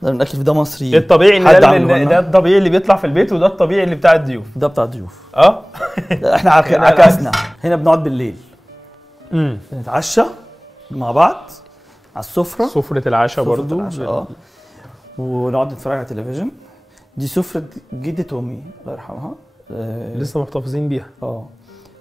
ده الاكل في ده مصري. الطبيعي إن ده. ده الطبيعي اللي بيطلع في البيت وده الطبيعي اللي بتاع الضيوف. ده بتاع الضيوف. آه. إحنا عكسنا. هنا بنقعد بالليل. امم بنتعشى. مع بعض على السفرة. سفرة العشاء برضو. آه. ونقعد نتفرج على التلفزيون. دي سفرة جدة أمي الله يرحمها. آه. لسه محتفظين بيها. آه.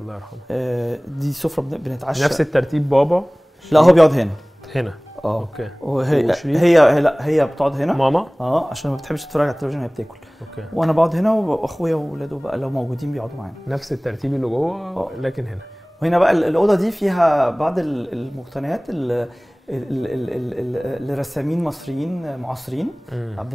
الله يرحمه آه، دي سفرة بن- بنتعشى. نفس الترتيب بابا؟ لا هو بيقعد هنا. هنا. آه. أوكي. وهي؟ هي هي لا هي بتقعد هنا. ماما؟ آه عشان ما بتحبش تتفرج على التلفزيون وهي بتاكل. أوكي. وأنا بقعد هنا وأخويا واولاده بقى لو موجودين بيقعدوا معانا. نفس الترتيب اللي جوه آه. لكن هنا. وهنا بقى ال- الأوضة دي فيها بعض ال- المقتنيات ال- ال- ال- ال- ال- لرسامين مصريين معاصرين. عبد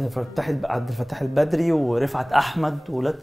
الفتاح عبد الفتاح البدري ورفعت أحمد وولاد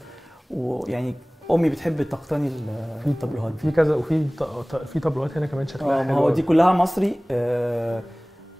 ويعني أمي بتحب تقتني ال- الطابلوهات دي في كذا وفي في طابلوهات هنا كمان شكلها ما حلو هو. دي كلها مصري آه،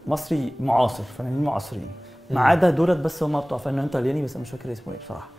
مصري معاصر فنانين معاصرين ما. عدا دولت بس هم بتوع فنان طلياني بس أنا مش فاكر اسمه إيه بصراحة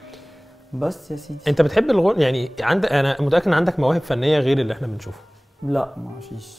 بس يا سيدي. انت بتحب الغنى يعني عندك أنا متأكد ان عندك مواهب فنية غير اللي إحنا بنشوفه. لا ما فيش.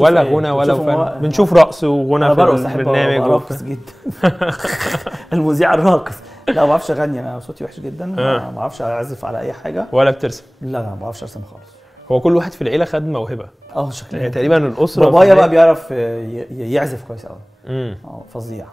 ولا إيه؟ غنى ولا فن. بنشوف رقص وغنى أنا في برقص البرنامج برقص وبتاع. جدا. المذيع الراقص. لا ما بعرفش أغني. أنا صوتي وحش جدا. ما آه. بعرفش أعزف على أي حاجة. ولا بترسم. لا لا ما بعرفش أرسم خالص. هو كل واحد في العيلة خد موهبة. آه يعني شكلي تقريبا الأسرة بابايا. بقى بيعرف آه، يعزف كويس قوي امم آه فظيع.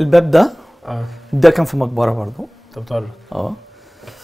الباب ده؟ آه. ده كان في مقبرة برضو. طب طرق. آه.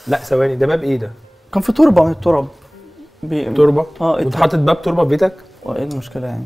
لا ثواني ده باب إيه ده؟ كان في تربة من التراب بي... تربة آه أنت الت- حاطط باب تربة في بيتك؟ إيه المشكلة يعني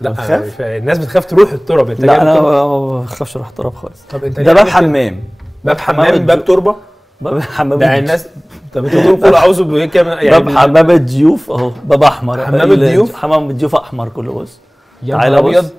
لا بتخاف؟ الناس بتخاف تروح التراب أنت لا أنا؟ ما بخافش أروح التراب خالص طب أنت ده باب؟ حمام باب حمام باب. تربة باب حمام ده. الناس طب أنت بتقول كل أعوذ بك من- باب يعني حمام الضيوف أهو باب أحمر حمام ال- الضيوف؟ حمام الضيوف أحمر كله بص يا نهار. أبيض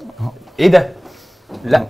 إيه ده؟ لا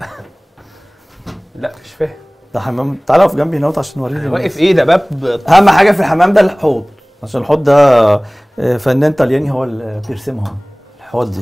لا مش فاهم ده حمام. تعالى اقف جنبي هنا عشان نوريك واقف إيه ده؟ باب. اهم حاجة في الحمام ده الحوض عشان الحوض ده آه، فنان طلياني هو اللي بيرسمها الحوض دي.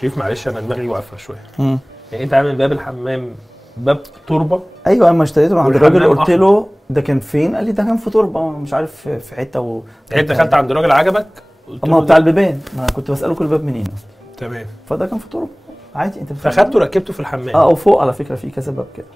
شريف معلش أنا دماغي واقفة شوية. مم. يعني أنت عامل باب الحمام باب تربة؟ أيوه أما اشتريته من عند الراجل قلت. له ده كان فين؟ قال لي ده كان في تربة مش عارف في- حتة و يعني أنت دخلت عند راجل عجبك؟ قلت أما هو له بتاع البيبان. ما أنا كنت بسأله كل باب منين أصلا. تمام. فده كان في تربة. عادي أنت. فاخدته ركبته في الحمام. آه وفوق على فكرة في كذا باب كده.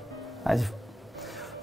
عادي.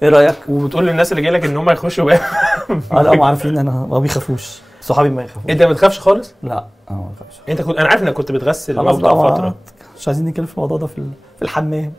إيه رأيك؟ وبتقول للناس اللي جاي لك إن هم يخشوا بقى آه لا هم عارفين أنا ما بيخافوش. صحابي ما يخافوش. أنت ما بتخافش خالص؟ لا آه ما بيخافوش أنت كنت أنا عارف إنك كنت بتغسل بقى فترة. مش عايزين نتكلم في الموضوع ده في ال- في الحمام.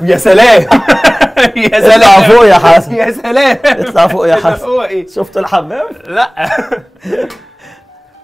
يا سلام! يا اطلع سلام! فوق يا حسن. يا سلام! اطلع فوق يا حسن. هو إيه؟ شفت الحمام؟ لا.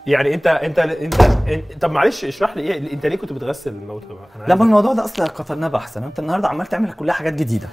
يعني انت انت انت, انت طب معلش اشرح لي إيه؟ أنت ليه كنت بتغسل الموتى لا ما الموضوع ده أصلا قتلناه بحث أنت النهارده عمال تعمل كلها حاجات جديدة.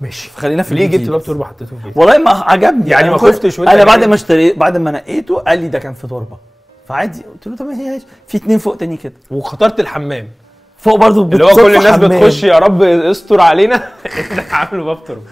ماشي. خلينا في ليه. جبت باب تربه حطيته في والله ما عجبني. يعني ما خفتش أنا بعد؟ ما اشتريت بعد ما نقيته قال لي ده كان في تربه فعادي قلت له طب ما هي في اتنين فوق تاني كده. واخترت الحمام. فوق برضو اللي هو كل الناس حمام. بتخش يا رب استر علينا. انت عامله باب تربه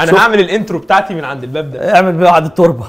أنا. هعمل ال intro بتاعتي من عند الباب ده. اعمل بعد التربة.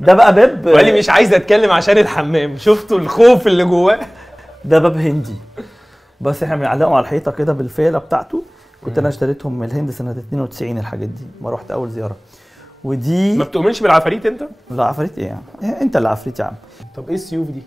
ده بقى باب وقال لي مش عايز أتكلم عشان الحمام. شفتوا الخوف اللي جواه؟ ده باب هندي. بس إحنا بنعلقهم على الحيطة كده بالفيلة بتاعته. كنت أنا اشتريتهم من الهند سنة 92 الحاجات دي ما رحت أول زيارة. ودي ما بتؤمنش بالعفاريت أنت؟ لا عفريت إيه يعني أنت اللي عفريت يا عم. طب إيه السيوف دي؟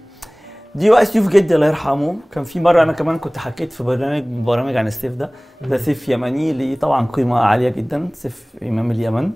دي بقى سيف جدي الله يرحمه. كان في مرة أنا كمان كنت حكيت في برنامج من برامج عن السيف ده. ده سيف يمني ليه طبعا قيمة عالية جدا. سيف إمام اليمن.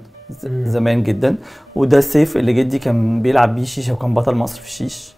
زمان جدا. وده السيف اللي جدي كان بيلعب بيه شيشة وكان بطل مصر في الشيش.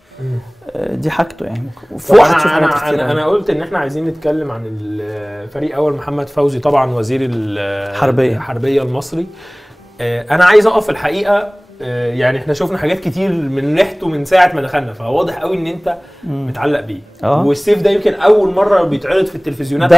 دي حاجته يعني. فوق أنا هتشوف حاجات أنا كتير أنا, أوي. أنا قلت إن إحنا عايزين نتكلم عن الفريق أول محمد فوزي طبعا وزير ال- حربية. الحربية المصري. آه، أنا عايز أقف الحقيقة. آه، يعني إحنا شفنا حاجات كتير من ريحته من ساعة ما دخلنا فواضح قوي إن أنت. متعلق بيه. آه. والسيف ده يمكن أول مرة بيتعرض في التلفزيونات ده.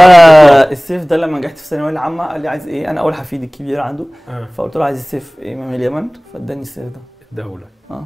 السيف ده لما نجحت في الثانوية العامة قال لي عايز إيه؟ أنا أول حفيد الكبير عنده. آه، فقلت له عايز السيف امام اليمن. فاداني السيف ده. الدولة. آه آه،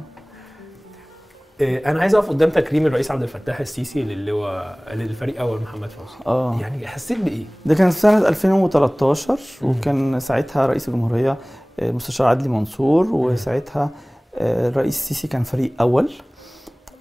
أنا عايز أقف قدام تكريم الرئيس عبد الفتاح السيسي للواء للفريق أول محمد فوزي. آه. يعني حسيت بإيه؟ ده كان سنة 2013 وكان ساعتها رئيس الجمهورية آه، المستشار عدلي منصور وساعتها آه، الرئيس السيسي كان فريق أول.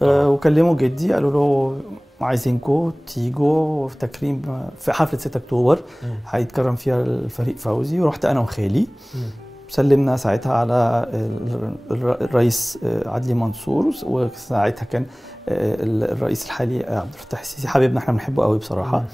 آه، آه. وكلموا جدي قالوا له عايزينكم تيجوا في تكريم في حفلة 6 أكتوبر هيتكرم فيها الفريق فوزي. ورحت أنا وخالي. سلمنا ساعتها على ال- الر- الرئيس آه، عدلي منصور وساعتها كان آه، ال- الرئيس الحالي آه، عبد الفتاح السيسي. حبيبنا إحنا بنحبه قوي بصراحة.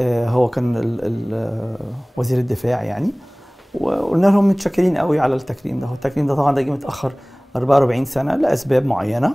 هو كان ال ال وزير الدفاع يعني. وقلنا لهم متشكرين قوي على التكريم ده. هو التكريم ده طبعا ده جه متأخر 44 سنة لاسباب معينة.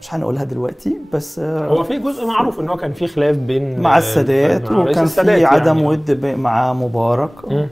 مش هنقولها دلوقتي بس هو في جزء معروف إن هو كان في خلاف بين مع السادات وكان في عدم يعني. ود مع مبارك. مم.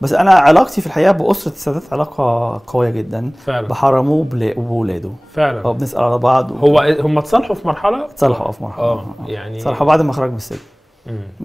بس أنا علاقتي في الحقيقة بأسرة السادات علاقة قوية جدا. فعلا. بحرمه وبلا- وبولاده آه فعلا بنسأل على بعض. هو هم اتصالحوا في مرحلة؟ اتصالحوا في مرحلة. آه يعني اتصالحوا بعد ما خرج من السجن.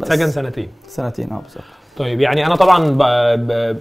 سجن سنتين. سنتين آه بالظبط. طيب يعني أنا طبعا ب... ب...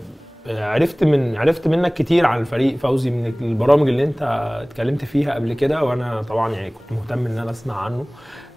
عرفت من عرفت منك كتير عن الفريق فوزي من البرامج اللي أنت اتكلمت فيها قبل كده وأنا طبعا يعني كنت مهتم إن أنا أسمع عنه.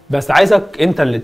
بس عايزك انت اللي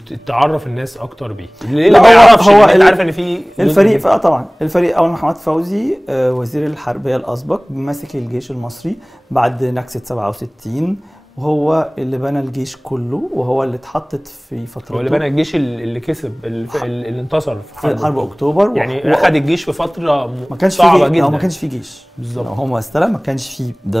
تعرف الناس أكتر بيه. اللي لا، ما هو- يعرفش؟ هو انت عارف ان في الفريق آه طبعا. الفريق أول محمد فوزي آه، وزير الحربية الأسبق ماسك الجيش المصري بعد نكسة 67 وهو اللي بنى الجيش كله وهو اللي اتحطت في فترته. هو اللي بنى الجيش اللي كسب اللي, اللي انتصر في في حرب اكتوبر يعني و- أخذ الجيش في فترة ما كانش صعبة في جدا. ما كانش في جيش. بالظبط. هو ما استلم ما كانش فيه ده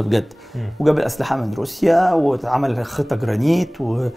بجد. وجاب الأسلحة من روسيا واتعمل خطة جرانيت و...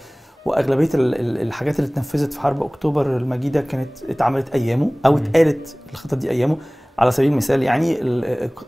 وأغلبية ال- ال- الحاجات اللي اتنفذت في حرب اكتوبر المجيدة كانت اتعملت أيامه أو. اتقالت الخطة دي أيامه. على سبيل المثال يعني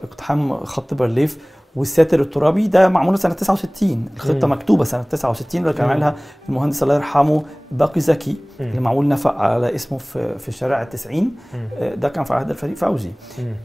اقتحام خط بارليف والساتر الترابي ده معموله سنة 69 الخطة مم. مكتوبة سنة 69 اللي كان. عاملها المهندس الله يرحمه باقي زكي مم. اللي معمول نفق على اسمه في في شارع التسعين مم. آه، ده كان في عهد الفريق فوزي.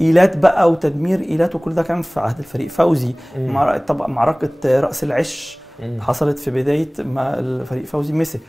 إيلات بقى وتدمير إيلات وكل ده كان في عهد الفريق فوزي. معركه طبعا معركه رأس العش مم. حصلت في بداية ما الفريق فوزي مسك.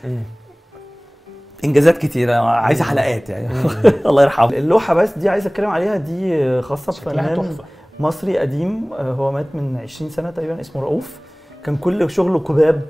إنجازات كتيرة عايزة حلقات يعني. الله يرحمه اللوحة بس دي عايز أتكلم عليها دي خاصة بفنان تحفة مصري قديم آه، هو مات من 20 سنة تقريبا اسمه رؤوف. كان كل شغله قباب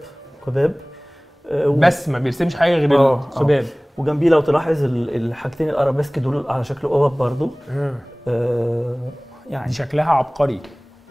قباب. آه، و- بس ما بيرسمش حاجة غير آه،. القباب وجنبيه لو تلاحظ ال- الحاجتين الأرابيسك دول على شكل قبب برضو. آه، دي يعني شكلها عبقري.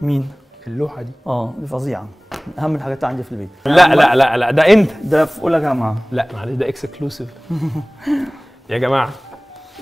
مين؟ اللوحة دي. آه دي فظيعة. من أهم الحاجات عندي في البيت. لا لا لا لا ده انت ده في أولى جامعة. لا معلش ده exclusive يا جماعة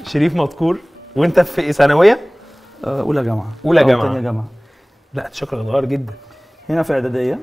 شريف مذكور وأنت في ثانوية؟ آه، أولى جامعة. أولى أو جامعة. تانية جامعة. لا شكلك اتغير جدا. هنا في إعدادية.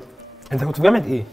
أنت كنت في جامعة إيه؟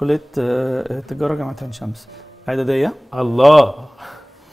كلية آه، تجارة جامعة عين شمس. إعدادية. الله.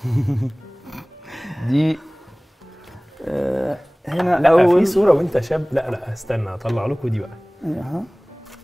دي آه، هنا لا اول في صورة وأنت شاب. لا لا استنى اطلع لكم دي بقى. أها.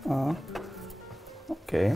آه. أوكي.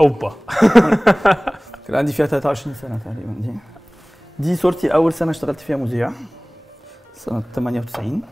أوبا. كان عندي فيها 23 سنة تقريبا دي. دي صورتي أول سنة اشتغلت فيها مذيع. سنة 98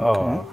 آه.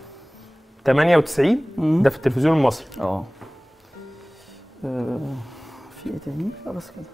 98 مم. ده في التلفزيون المصري. آه. آه، في إيه تاني؟ لا بس كده.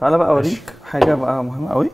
تعالى بقى أوريك حاجة بقى مهمة قوي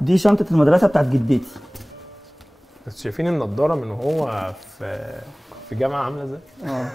دي شنطة المدرسة بتاعت جدتي بس شايفين النضارة من وهو في في جامعة عاملة إزاي؟ آه.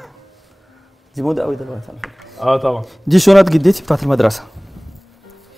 دي موضه قوي دلوقتي على فكرة. آه طبعا. دي شنط جدتي بتاعت المدرسة.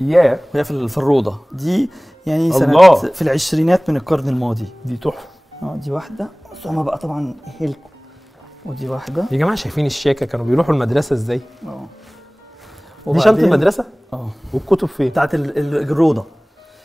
ياه وهي في ال- في الروضه دي يعني سنة الله. في العشرينات من القرن الماضي. دي تحفة. آه دي واحدة. بس هما بقى طبعا هيلكو. ودي واحدة. يا جماعة شايفين الشياكة كانوا بيروحوا المدرسة إزاي؟ آه. دي شنطة المدرسة؟ آه. والكتب فين؟ بتاعت ال- ال- الروضة.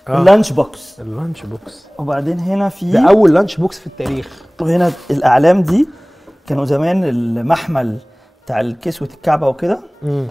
آه. ال lunch box. ال lunch box. وبعدين هنا في ده أول lunch box في التاريخ. وهنا الأعلام دي كانوا زمان المحمل بتاع الكسوة الكعبة وكده. امم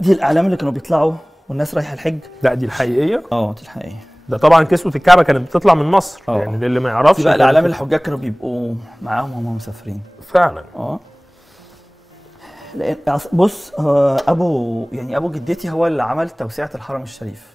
دي الأعلام اللي كانوا بيطلعوا والناس رايحة الحج. لا دي الحقيقية؟ آه دي الحقيقية. ده طبعا كسوة الكعبة كانت بتطلع من مصر. آه. يعني للي ما يعرفش بقى الأعلام الحجاج كانوا بيبقوا معاهم وهم مسافرين. فعلا. آه. بص آه، أبو يعني أبو جدتي هو اللي عمل توسعة الحرم الشريف.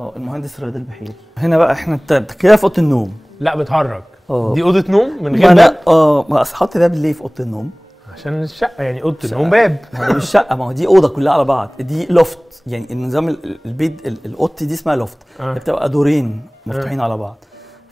آه المهندس رياض البحيري. هنا بقى إحنا انت كده في أوضة النوم. لا بتهرج. آه. دي أوضة نوم من ما غير باب؟ أنا آه ما اصل حط باب ليه في أوضة النوم؟ عشان الشقة يعني أوضة. النوم باب ما مش شقة ما هو دي أوضة كلها على بعض. دي لوفت. يعني النظام ال- البيت ال- الأوضة دي اسمها لوفت. آه. بتبقى دورين مفتوحين على بعض.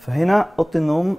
فهنا أوضة النوم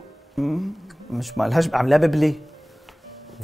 مش مالهاش عاملاها باب ليه؟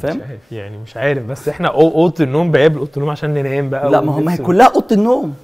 فاهم؟ مش عارف يعني مش عارف. بس إحنا أوضة النوم باب أوضة النوم عشان ننام بقى لا ما هو ما هي كلها أوضة النوم.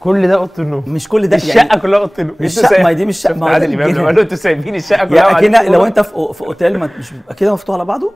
كل ده أوضة النوم. مش كل ده الشقه كلها أوضة النوم. سايب- ما هي دي مش شفت ما عادل إمام لما أنتوا سايبين الشقة كلها يعني أكيد لو أنت في أوتيل مش بيبقى كده مفتوح على بعضه؟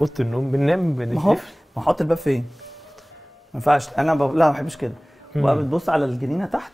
أوضة النوم بننام ما هو ما أحط الباب فين؟ ما ينفعش. أنا ب... لا ما بحبش كده. وبقى بتبص على الجنينة تحت.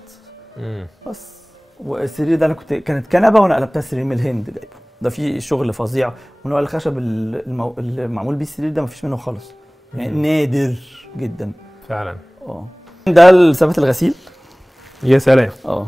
مم. بس. والسرير ده أنا كنت كانت كنبة وأنا قلبتها سرير من الهند جايبه. ده فيه شغل فظيع. ونوع الخشب ال- المو... اللي معمول بيه السرير ده مفيش منه خالص. يعني مم. نادر جدا. فعلا. آه. ده ثبت الغسيل؟ يا سلام. آه.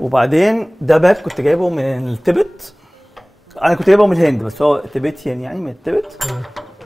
وبعدين ده باب كنت جايبه من التبت. أنا كنت جايبه من الهند بس هو تبتيان يعني من التبت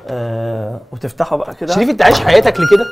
آه. وتفتحه بقى كده. شريف أنت عايش حياتك لكده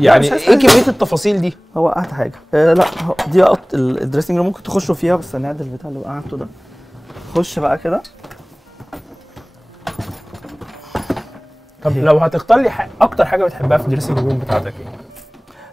يعني إيه. كمية التفاصيل دي؟ هو قعد حاجة. آه لا دي أوضة ال- dressing room ممكن تخشوا فيها بس نعدل البتاع اللي قعدته ده. خش بقى كده. طب لو هتختار لي ح- أكتر حاجة بتحبها في ال dressing room بتاعتك إيه؟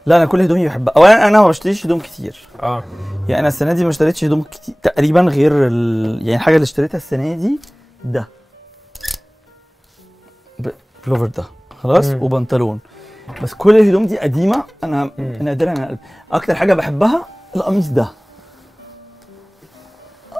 لا أنا كل هدومي بحبها. اولا أنا ما بشتريش هدوم كتير. آه. يعني أنا السنة دي ما اشتريتش هدوم كتير تقريبا غير ال... يعني الحاجة اللي اشتريتها السنة دي ده. بلوفر ده. خلاص؟ مم. وبنطلون. بس كل الهدوم دي قديمة أنا مم. نادرا. أنا أكتر حاجة بحبها القميص ده.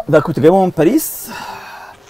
ده كنت جايبه من باريس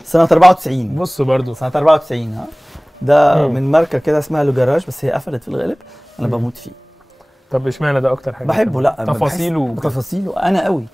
سنة 94 بص برضو. سنة 94 ها؟ ده مم. من ماركة كده اسمها لو جراج بس هي قفلت في الغالب. أنا مم. بموت فيه. طب اشمعنى ده أكتر حاجة بحبه لا تفاصيله. تفاصيله. أنا قوي.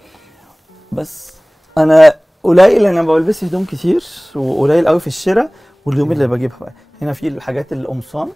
بس أنا قليل أنا ما بلبسش هدوم كتير وقليل قوي في الشراء والهدوم اللي بجيبها بقى. هنا في الحاجات القمصان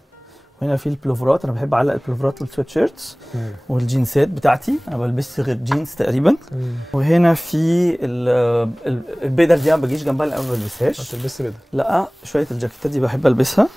وهنا في البلوفرات. أنا بحب أعلق البلوفرات وال sweatshirts مم. والجينزات بتاعتي. أنا بلبسش غير جينز تقريبا. مم. وهنا في ال- ال- البيدر دي ما بجيش جنبها لأن ما ما بلبسهاش. تلبس كده لا شوية الجاكيتات دي بحب ألبسها.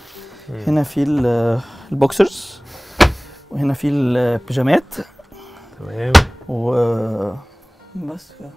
مم. هنا في ال- ال boxers. وهنا في البيجامات. تمام. و بس كده.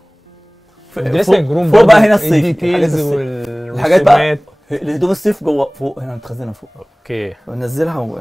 ال dressing room فوق بقى هنا الصيف. الحاجات بقى. الهدوم الصيف جوه فوق هنا متخزنة فوق. okay. بنزلها و...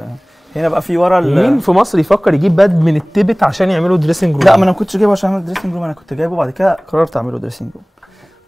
هنا بقى في ورا ال... مين في مصر يفكر يجيب باب من التبت عشان يعمله dressing room لا ما أنا ما كنتش جايبه عشان أعمل dressing room أنا كنت جايبه بعد كده قررت أعمله dressing room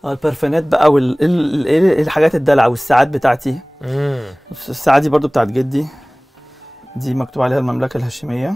آه البرفانات بقى وال ال... ال... الحاجات الدلع والساعات بتاعتي. الساعة دي برضو بتاعت جدي. دي مكتوب عليها المملكة الهاشمية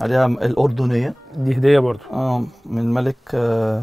عليها الأردنية دي هدية برضو آه من الملك آه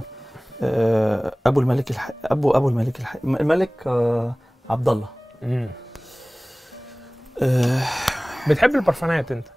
آه أبو الملك الح... أبو أبو الملك الح... الملك آه عبد الله. آه بتحب البرفانات انت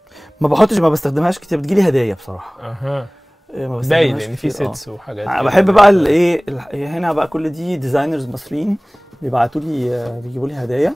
ما بحطش ما بستخدمهاش كتير بتجيلي هدايا بصراحة أها آه، ما باين إن في آه. sets وحاجات كده. بحب بقى الايه ال- هنا بقى كل دي designers مصريين بيبعتوا لي آه، بيجيبوا لي هدايا.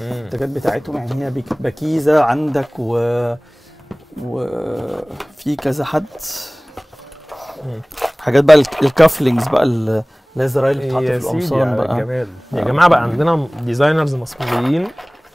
المنتجات بتاعتهم يعني بك- بكيزة عندك و وفي كذا حد. حاجات بقى الك- ال cufflinks بقى ال- اللي هي بتتحط في القمصان بقى. يا آه. جماعة بقى عندنا designers مصريين.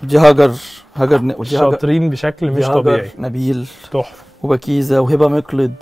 دي هاجر هاجر ودي شاطرين بشكل مش طبيعي. نبيل تحفة. وبكيزة وهبة مقلد.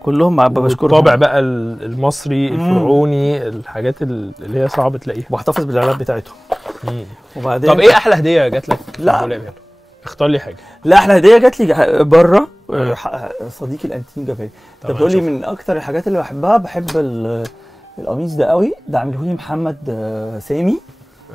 كلهم مع بشكرهم. الطابع بقى ال- المصري. الفرعوني الحاجات ال- اللي هي صعب تلاقيها. واحتفظ بالاعلانات بتاعتهم. مم. وبعدين طب إيه أحلى هدية جات لك لا. اختار لي حاجة. لا أحلى هدية جات لي بره آه. صديقي الأنتيم جابها لي. طب انت بتقول لي. من أكتر الحاجات اللي بحبها بحب ال- القميص ده قوي. ده عامله لي محمد آه، سامي.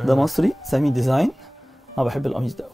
ده آه. مصري سامي design. أنا بحب القميص ده قوي.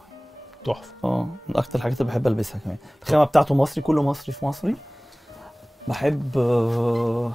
تحفة. آه من أكتر الحاجات اللي بحب ألبسها كمان. الخامة بتاعته مصري كله مصري في مصري. بحب آه،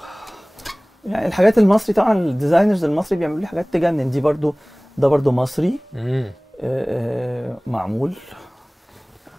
يعني الحاجات المصري طبعا ال designers المصري بيعملوا لي حاجات تجنن. دي برضو ده برضو مصري. آه، آه، معمول.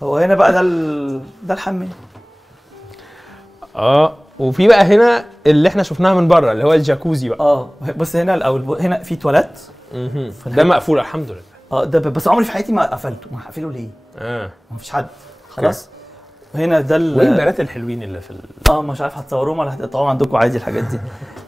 هو هنا بقى ده. ده الحمام. آه وفي بقى هنا اللي إحنا شفناها من بره اللي هو الجاكوزي بقى. آه بص هنا الأول هنا في تواليت. ده مقفول الحمد لله. آه ده بس عمري في حياتي ما قفلته. ما هقفله ليه؟ آه. ما فيش حد. خلاص. هنا ده ال- وإيه البنات الحلوين اللي في ال... آه مش عارف هتصوروهم ولا هتقطعوهم عندكم عادي الحاجات دي.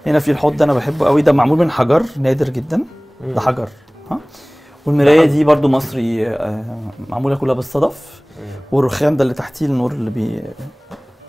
هنا في الحوض ده أنا بحبه قوي. ده معمول من حجر نادر جدا. ده حجر. ها؟ والمراية دي برضو مصري آه، معمولة كلها بالصدف. والرخام ده اللي تحتيه النور اللي بي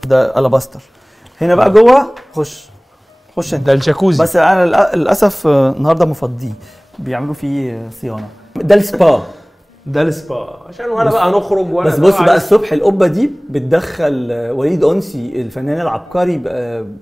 ده الاباستر. هنا بقى جوه خش. خش انت. ده الجاكوزي. بس أنا للأسف آه، النهارده مفضيه بيعملوا فيه صيانة. ده السبا. ده السبا. عشان وأنا بقى نخرج وأنا بس بص بقى عايز- الصبح القبة دي بتدخل آه، وليد أنسي الفنان العبقري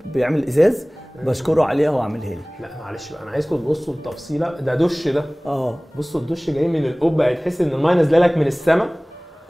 بيعمل إزاز. بشكره عليها وعاملها لي. لا معلش بقى أنا عايزكم تبصوا التفصيله ده دش ده. آه. بصوا الدش جاي من القبة هتحس إن المايه نازلة لك من السماء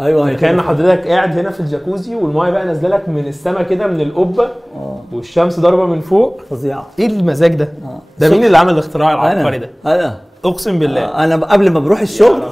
أيوه هي كأن. حضرتك قاعد هنا في الجاكوزي والمايه بقى نازلة لك من السماء كده من القبة آه. والشمس ضاربة من فوق. فظيعة. إيه المزاج ده؟ آه. ده مين اللي عمل الاختراع العبقري ده؟ أنا. أقسم بالله. آه، أنا قبل ما بروح الشغل.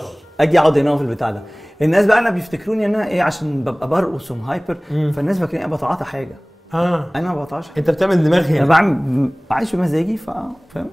أجي أقعد هنا في البتاع ده. الناس بقى أنا بيفتكروني أنا إيه عشان ببقى برقص ومهايبر. فالناس فاكرين أنا بتعاطى حاجة. آه. أنا ما حاجة أنت بتعمل دماغ أنا هنا بعمل عايش بمزاجي ف فهمت؟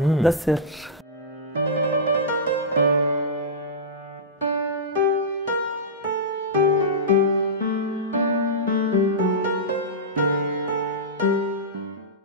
مم. ده السر.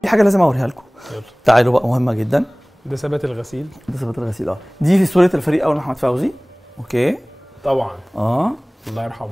في حاجة لازم أوريها لكم. يلا. تعالوا بقى مهمة جدا. ده سبت الغسيل. ده سبت الغسيل آه. دي في صورة الفريق أول محمد فوزي. okay. طبعا. آه. الله يرحمه.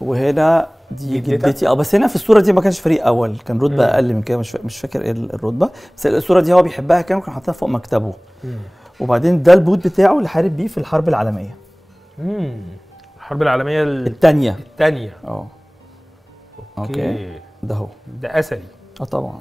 وهنا دي؟ جدتي آه بس هنا في الصورة دي ما كانش فريق أول كان رتبة مم. أقل من كده مش مش فاكر إيه الرتبة. بس الصورة دي هو بيحبها كان كان حاططها فوق مكتبه. وبعدين ده البوت بتاعه اللي حارب بيه في الحرب العالمية. امم الحرب العالمية الثانية الثانية آه. أوكي. ده هو. ده أثري. آه طبعا.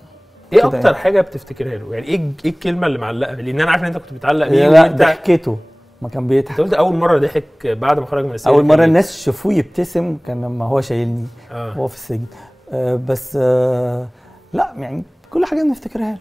إيه أكتر يعني. حاجة بتفتكرها له؟ يعني إيه إيه الكلمة اللي معلقة؟ لأن أنا عارف إن أنت كنت بتعلق بيه لا, ضحكته ما كان بيضحك. قلت أول مرة ضحك بعد ما خرج من السجن أول مرة الناس شافوه يبتسم كان لما هو شايلني آه. وهو في السجن. آه بس آه لا يعني كل حاجة بنفتكرها له.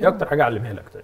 إيه أكتر حاجة علمها لك طيب؟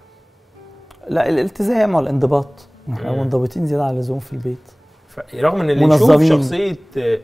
لا الالتزام والانضباط إحنا مم. منضبطين زيادة عن اللزوم في البيت. رغم إن اللي يشوف. شخصية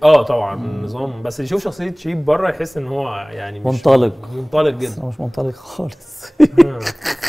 آه طبعا النظام بس اللي يشوف شخصية شريف بره يحس إن هو يعني مش منطلق. منطلق جدا. مش منطلق خالص. آه.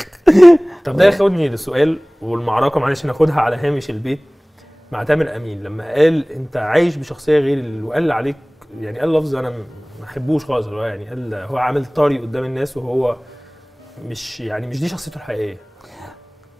طب ده ياخدني للسؤال والمعركة معلش ناخدها على هامش البيت مع تامر أمين لما قال أنت عايش بشخصية غير اللي وقال عليك يعني قال لفظ أنا ما أحبوش خالص يعني قال هو عامل طري قدام الناس وهو مش يعني مش دي شخصيته الحقيقية.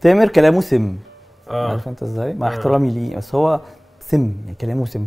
تامر كلامه سم. آه. عارف أنت إزاي؟ مع آه. احترامي ليه بس هو سم يعني كلامه سم.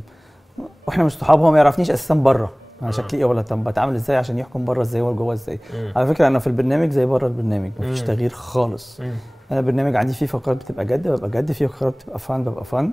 وإحنا مش صحاب هو ما يعرفنيش أساسا بره. أنا آه. شكلي إيه ولا طب بتعامل إزاي عشان يحكم بره إزاي ولا جوه إزاي مم. على فكرة أنا في البرنامج زي بره البرنامج مفيش مم. تغيير خالص مم. أنا البرنامج عندي فيه فقرات بتبقى جد ببقى جد فيه فقرات بتبقى فن ببقى فن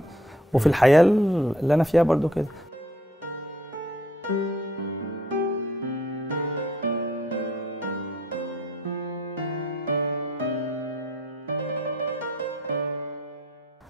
وفي. الحياة اللي أنا فيها برضو كده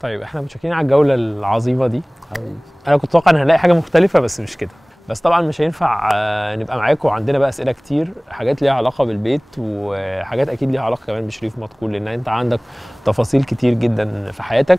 طيب إحنا متشكرين على الجولة العظيمة دي حبيبي أنا كنت أتوقع إن هنلاقي حاجة مختلفة بس مش كده بس طبعا مش هينفع آه، نبقى معاكم. وعندنا بقى أسئلة كتير حاجات ليها علاقة بالبيت وحاجات أكيد ليها علاقة كمان بشريف مدخول لأن أنت عندك تفاصيل كتير جدا في حياتك.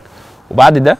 وبعد ده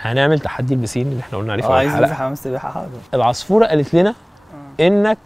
هنعمل تحدي البسين اللي إحنا قلنا عليه في عايز الحلقة. انزل حمام سباحه حاضر العصفورة قالت لنا إنك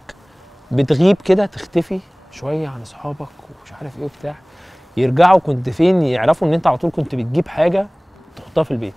بتغيب كده تختفي شوية عن أصحابك ومش عارف إيه وبتاع. يرجعوا كنت فين يعرفوا إن أنت على طول كنت بتجيب حاجة تحطها في البيت.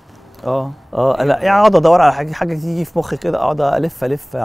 آه آه لا يعني اقعد ادور على حاجة حاجة تيجي في مخي كده اقعد الف الف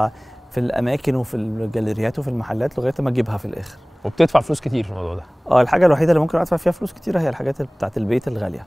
في الاماكن وفي الجاليريات وفي المحلات لغاية ما اجيبها في الآخر. وبتدفع فلوس كتير في الموضوع ده. آه الحاجة الوحيدة اللي ممكن ادفع فيها فلوس كتير هي الحاجات بتاعت البيت الغالية.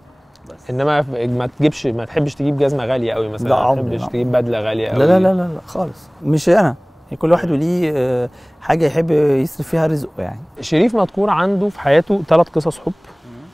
انما ما تجيبش ما تحبش تجيب جزمة غالية قوي مثلا لا ما تحبش. تجيب بدلة غالية قوي لا لا لا لا, لا خالص. مش أنا. يعني كل واحد وليه آه، حاجة يحب يصرف فيها رزقه يعني. شريف مذكور عنده في حياته ثلاث قصص حب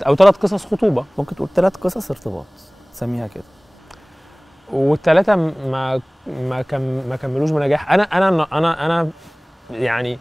أو ثلاث قصص خطوبة. ممكن تقول ثلاث قصص ارتباط. سميها كده. والثلاثه ما ما كم ما كملوش بنجاح. أنا أنا أنا أنا يعني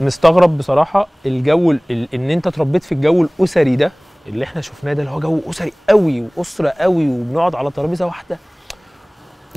مستغرب بصراحة الجو ال- إن أنت اتربيت في الجو الأسري ده اللي إحنا شفناه ده اللي هو جو أسري قوي وأسرة قوي وبنقعد على ترابيزة واحدة.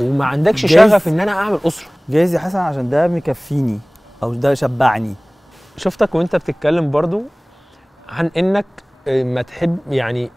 وما عندكش شغف إن أنا أعمل أسرة. جايز يا حسن عشان ده مكفيني أو ده شبعني. شفتك وأنت بتتكلم برضو عن إنك آه، ما تحب يعني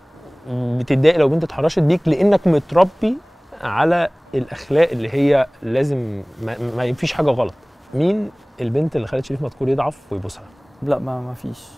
بتتضايق لو بنت اتحرشت بيك لإنك متربي على الأخلاق اللي هي لازم ما, ما فيش حاجة غلط. مين البنت اللي خلت شريف مذكور يضعف ويبوسها لا ما ما فيش.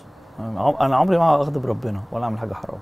أنا عمري ما أغضب ربنا ولا أعمل حاجة حرام.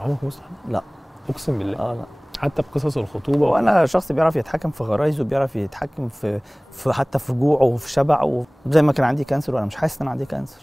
عمرك بوستها لا. أقسم بالله. آه لا. حتى بقصص الخطوبة وأنا شخص بيعرف يتحكم في غرايزه بيعرف يتحكم في, في حتى في جوعه وفي شبعه زي ما كان عندي cancer وأنا مش حاسس إن أنا عندي cancer.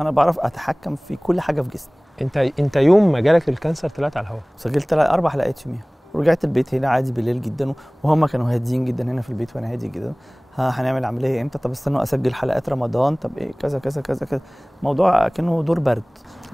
أنا بعرف أتحكم في كل حاجة في جسمي. انت أنت يوم ما جالك ال cancer طلعت على الهواء سجلت أربع حلقات يوميها ورجعت البيت هنا عادي بالليل جدا وهم كانوا هاديين جدا هنا في البيت وأنا هادي جدا. ها هنعمل عملية إمتى؟ طب استنوا أسجل حلقات رمضان. طب إيه؟ كذا كذا كذا كذا. موضوع كأنه دور برد.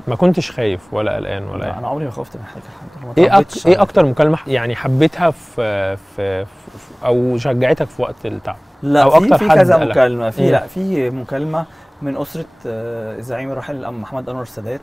ما كنتش خايف ولا قلقان ولا لا إيه؟ أنا عمري ما خفت من حاجة الحمد لله. ما إيه أك... إيه أكتر مكالمة يعني حبيتها في في, في أو شجعتك في وقت التعب؟ لا أو في أكتر في كذا. مكالمة. في مم. لا في مكالمة من أسرة آه، الزعيم الراحل الأم محمد أنور السادات.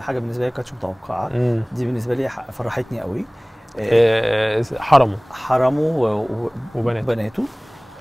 حاجة بالنسبة لي كانتش متوقعة. دي بالنسبة لي فرحتني قوي. حرمه. حرمه و- وبناته. وبناته.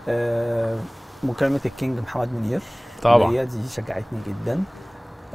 آه، مكالمة ال King محمد منير. طبعا. هي دي شجعتني جدا.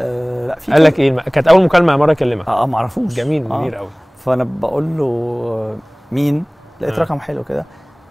آه، لا في قال لك إيه كانت أول مكالمة مرة اكلمك آه آه، ما اعرفوش جميل آه. منير قوي فأنا بقول له آه، مين؟ لقيت آه. رقم حلو كده.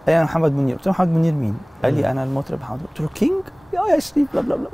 قال لي أنا محمد منير. قلت له محمد منير مين؟ قال. لي أنا المطرب. محمد قلت له King؟ يا يا شريف blah blah blah.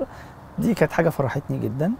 دي كانت حاجة فرحتني جدا.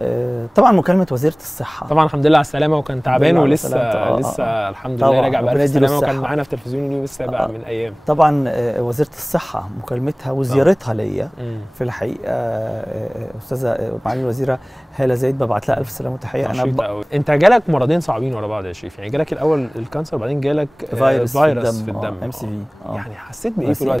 آه، طبعا مكالمة وزيرة الصحة. طبعا الحمد لله على السلامة وكان تعبان ولسه. آه، آه، لسه الحمد لله راجع ربنا بألف يديله سلامه وكان. معانا في التلفزيون اليوم لسه آه. بقى من أيام. طبعا آه، وزيرة الصحة مكالمتها وزيارتها ليا. في الحقيقة. آه، آه، أستاذة آه، معالي الوزيرة هالة زايد ببعت لها ألف سلامة وتحية. أنا ب... أنت جالك مرضين صعبين ورا بعض يا شريف. يعني جالك الأول ال cancer وبعدين جالك آه، فيروس, فيروس في الدم. MCV آه. يعني حسيت بإيه في الوقت؟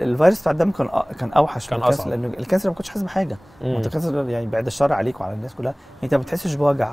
الفيروس بتاع الدم كان كان أوحش كان أصعب. لأنه ال cancer ما كنتش حاسس بحاجة. ال cancer يعني بعد الشر عليك وعلى الناس كلها. انت ما بتحسش بوجع.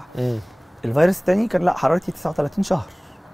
الفيروس الثاني كان لا حرارتي 39 شهر.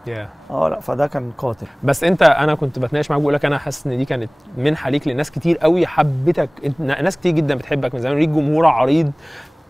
يا. آه لا فده كان قاتل. بس انت أنا كنت بتناقش معاك بقول لك أنا حاسس ان دي كانت منحة ليك لناس كتير قوي حبتك. ناس كتير جدا بتحبك من زمان. ليك جمهور عريض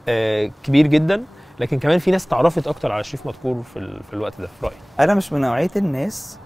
آه كبير جدا. لكن كمان في ناس اتعرفت أكتر على شريف مذكور في, ال... في الوقت ده في رأيي. أنا مش من نوعية الناس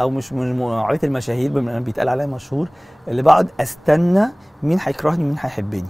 أو مش من نوعية المشاهير بما إن بيتقال عليا مشهور اللي بقعد استنى مين هيكرهني مين هيحبني.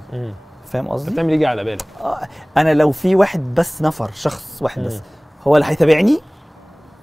فاهم انت قصدي بتعمل يجي على بالك آه أنا لو في واحد بس نفر شخص واحد بس. هو اللي هيتابعني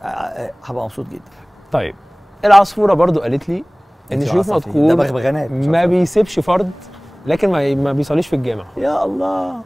آه، آه، هبقى مبسوط جدا طيب العصفورة برضو قالت لي إن شريف مذكور بغبغانات ما. بيسيبش فرد لكن ما, ما بيصليش في الجامع يا الله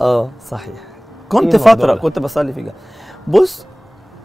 آه صحيح كنت الموضوع فترة ده؟ كنت بصلي في الجامع بص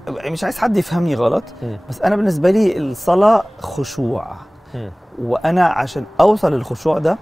مش عايز حد يفهمني غلط مم. بس أنا بالنسبة لي الصلاة خشوع مم. وأنا عشان أوصل للخشوع ده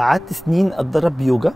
قعدت سنين أتدرب بيوجا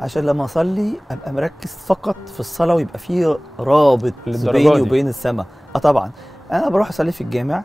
عشان لما أصلي أبقى مركز فقط في الصلاة ويبقى في رابط بيني؟ وبين السماء آه طبعا أنا بروح أصلي في الجامع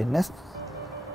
الناس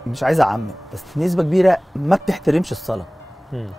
مش عايز أعمم بس نسبة كبيرة ما بتحترمش الصلاة مم.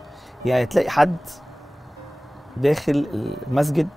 يعني تلاقي حد داخل المسجد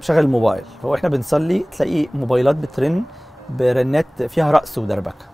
شغل الموبايل هو إحنا بنصلي تلاقي موبايلات بترن برنات فيها رقص ودربكة.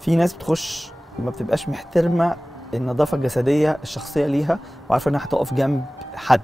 في ناس بتخش ما بتبقاش محترمة النظافة الجسدية الشخصية ليها وعارفة إنها هتقف جنب حد.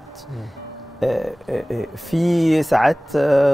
آه، آه، آه، في ساعات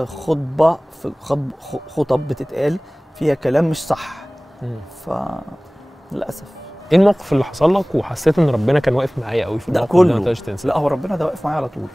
خطبة في خطب بتتقال فيها كلام مش صح. ف للأسف. إيه الموقف اللي حصل لك وحسيت إن ربنا كان واقف معايا قوي في ده الموقف كله. ما تقدرش تنسى. لا هو ربنا ده واقف معايا على طول.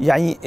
يعني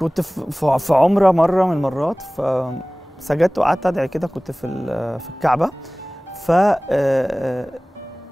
كنت في- عمرة مرة من المرات فسجدت وقعدت أدعي كده كنت في في الكعبة. ف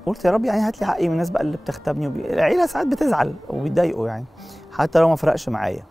قلت يا رب يعني هات لي حقي من الناس بقى اللي بتختبني وبي... العيلة ساعات بتزعل وبيتضايقوا يعني حتى لو ما فرقش معايا.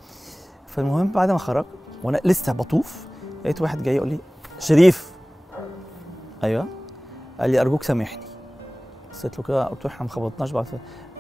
فالمهم بعد ما خرجت وأنا لسه بطوف لقيت واحد جاي يقول لي شريف. أيوه. قال لي أرجوك سامحني. بصيت له كده قلت له إحنا ما خبطناش بعض.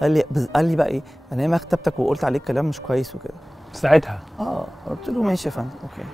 قال لي بز- قال لي بقى إيه أنا ياما كتبتك وقلت عليك كلام مش كويس وكده. ساعتها؟ آه. قلت له ماشي يا فندم okay.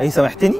اي سامحتني؟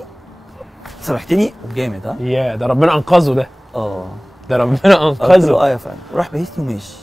سامحتني؟ وجامد ها يا ده ربنا أنقذه ده. آه. ده ربنا أنقذه. آه يا فندم. وراح بهيتني وماشي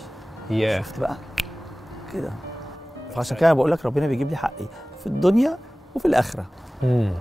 يا شفت بقى؟ كده. فعشان كده بقول لك ربنا بيجيب لي حقي في الدنيا وفي الآخرة. مم.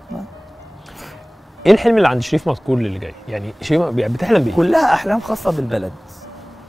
إيه الحلم اللي عند شريف مذكور اللي جاي؟ يعني شريف بتحلم بايه كلها أحلام خاصة بالبلد.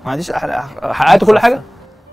ما عنديش احلام حققت كل حاجة؟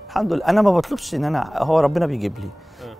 الحمد لله. أنا ما بطلبش إن أنا هو ربنا بيجيب لي.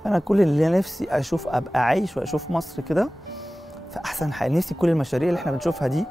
أنا كل اللي نفسي أشوف أبقى عايش وأشوف مصر كده في احسن حال نفسي كل المشاريع اللي إحنا بنشوفها دي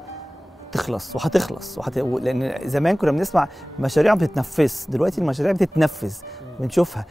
تخلص وهتخلص وهت... لأن زمان كنا بنسمع مشاريع ما بتتنفذ دلوقتي المشاريع بتتنفذ بنشوفها.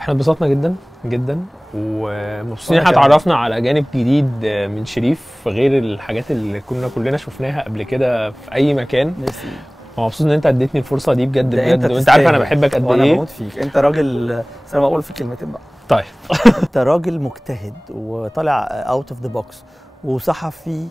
إحنا اتبسطنا جدا جدا. ومبسوطين إحنا. اتعرفنا على جانب جديد من شريف غير الحاجات اللي كنا كلنا شفناها قبل كده في أي مكان. نفسي ومبسوط إن أنت أديتني الفرصة دي بجد بجد. وأنت عارف أنا بحبك قد وأنا إيه. بموت فيك. أنت راجل بس أنا بقول في كلمتين بقى. طيب. أنت راجل مجتهد وطالع out of the box وصحفي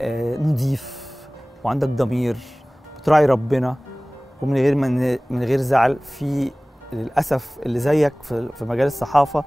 آه، نضيف. وعندك ضمير بتراعي ربنا ومن غير من من غير زعل في للأسف اللي زيك في مجال الصحافة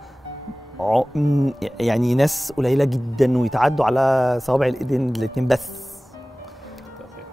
يعني ناس قليلة جدا ويتعدوا على صوابع الإيدين الاتنين بس.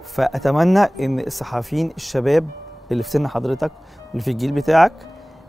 فأتمنى إن الصحفيين الشباب اللي في سن حضرتك واللي في الجيل بتاعك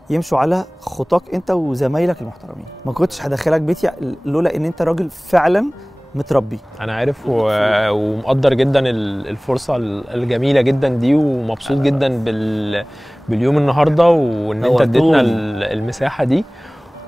يمشوا على خطاك أنت وزمايلك المحترمين. ما كنتش هدخلك بيتي لولا إن أنت راجل فعلا متربي. أنا عارف و... ومقدر جدا ال- الفرصة ال- الجميلة جدا دي ومبسوط جدا بال... باليوم النهارده وإن أنت. اديتنا ال- المساحة دي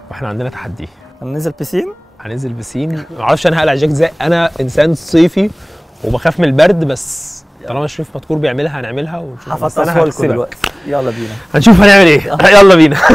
وإحنا عندنا تحدي. أنا نزل بيسين هننزل بسين. معرفش أنا هقلع جاكيت إزاي. أنا إنسان صيفي وبخاف من البرد بس طالما شريف مذكور بيعملها هنعملها ونشوف. بس أنا هفطسه لكم. دلوقتي يلا بينا. هنشوف هنعمل إيه. يلا بينا.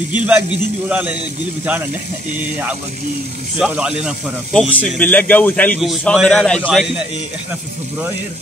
الجيل بقى الجديد بيقولوا على الجيل بتاعنا ان إحنا إيه عواجيز. يقولوا علينا فرافير اقسم بالله الجو تلج ومش هقدر اقلع الجاكيت إيه إحنا في فبراير.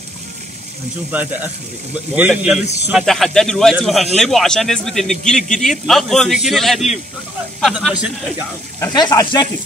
هنشوف بقى ده آخر بقول لك إيه هتحداه دلوقتي وهغلبه عشان نثبت إن الجيل الجديد أقوى من الجيل. القديم. هذا مشيتك يا عم. أنا خايف على الجاكيت.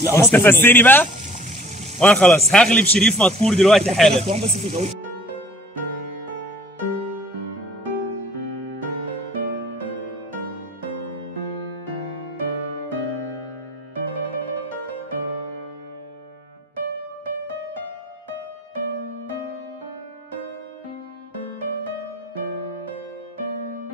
لا واستفزني بقى؟ وأنا خلاص هغلب شريف مذكور دلوقتي حالا.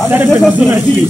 اعترف دي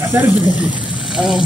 اعترف بالهزيمه آه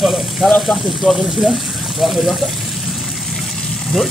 خلاص خلاص تحت الصوت كده واعمل راسك دول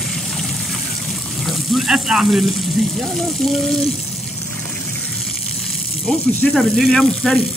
دول اسقع من اللي في يا لهوي بتقوم في الشتاء بالليل يا مفتري.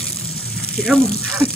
يا مفتري.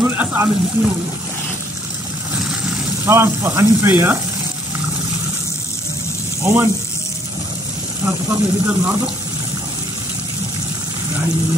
دول اسقع من البسين والله طبعا فرحانين فيا؟ عموما إحنا اتبسطنا جدا النهارده.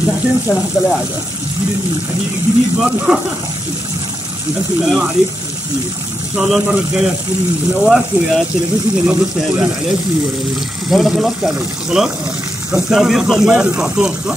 لا تنسى أنا هفضل قاعد الجيل الجديد برضه الف سلام عليك ان شاء الله المره الجايه هتكون نورتوا يا تلفزيون اليوم كل العلاج و أنا خلصت عليك خلاص بس هو بيفضل يقطعوه صح؟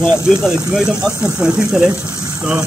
هو بيفضل الكيماوي ده مأثر سنتين ثلاثة آه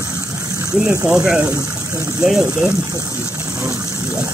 كل صوابع رجليا وقدام مش فاكر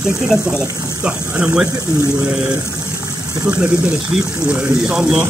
عشان كده استغلت صح أنا موافق وانبسطنا جدا يا شريف وان شاء الله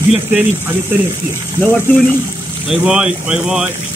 نجيلك تاني في حاجات تانية كتير. نورتوني. bye bye bye bye.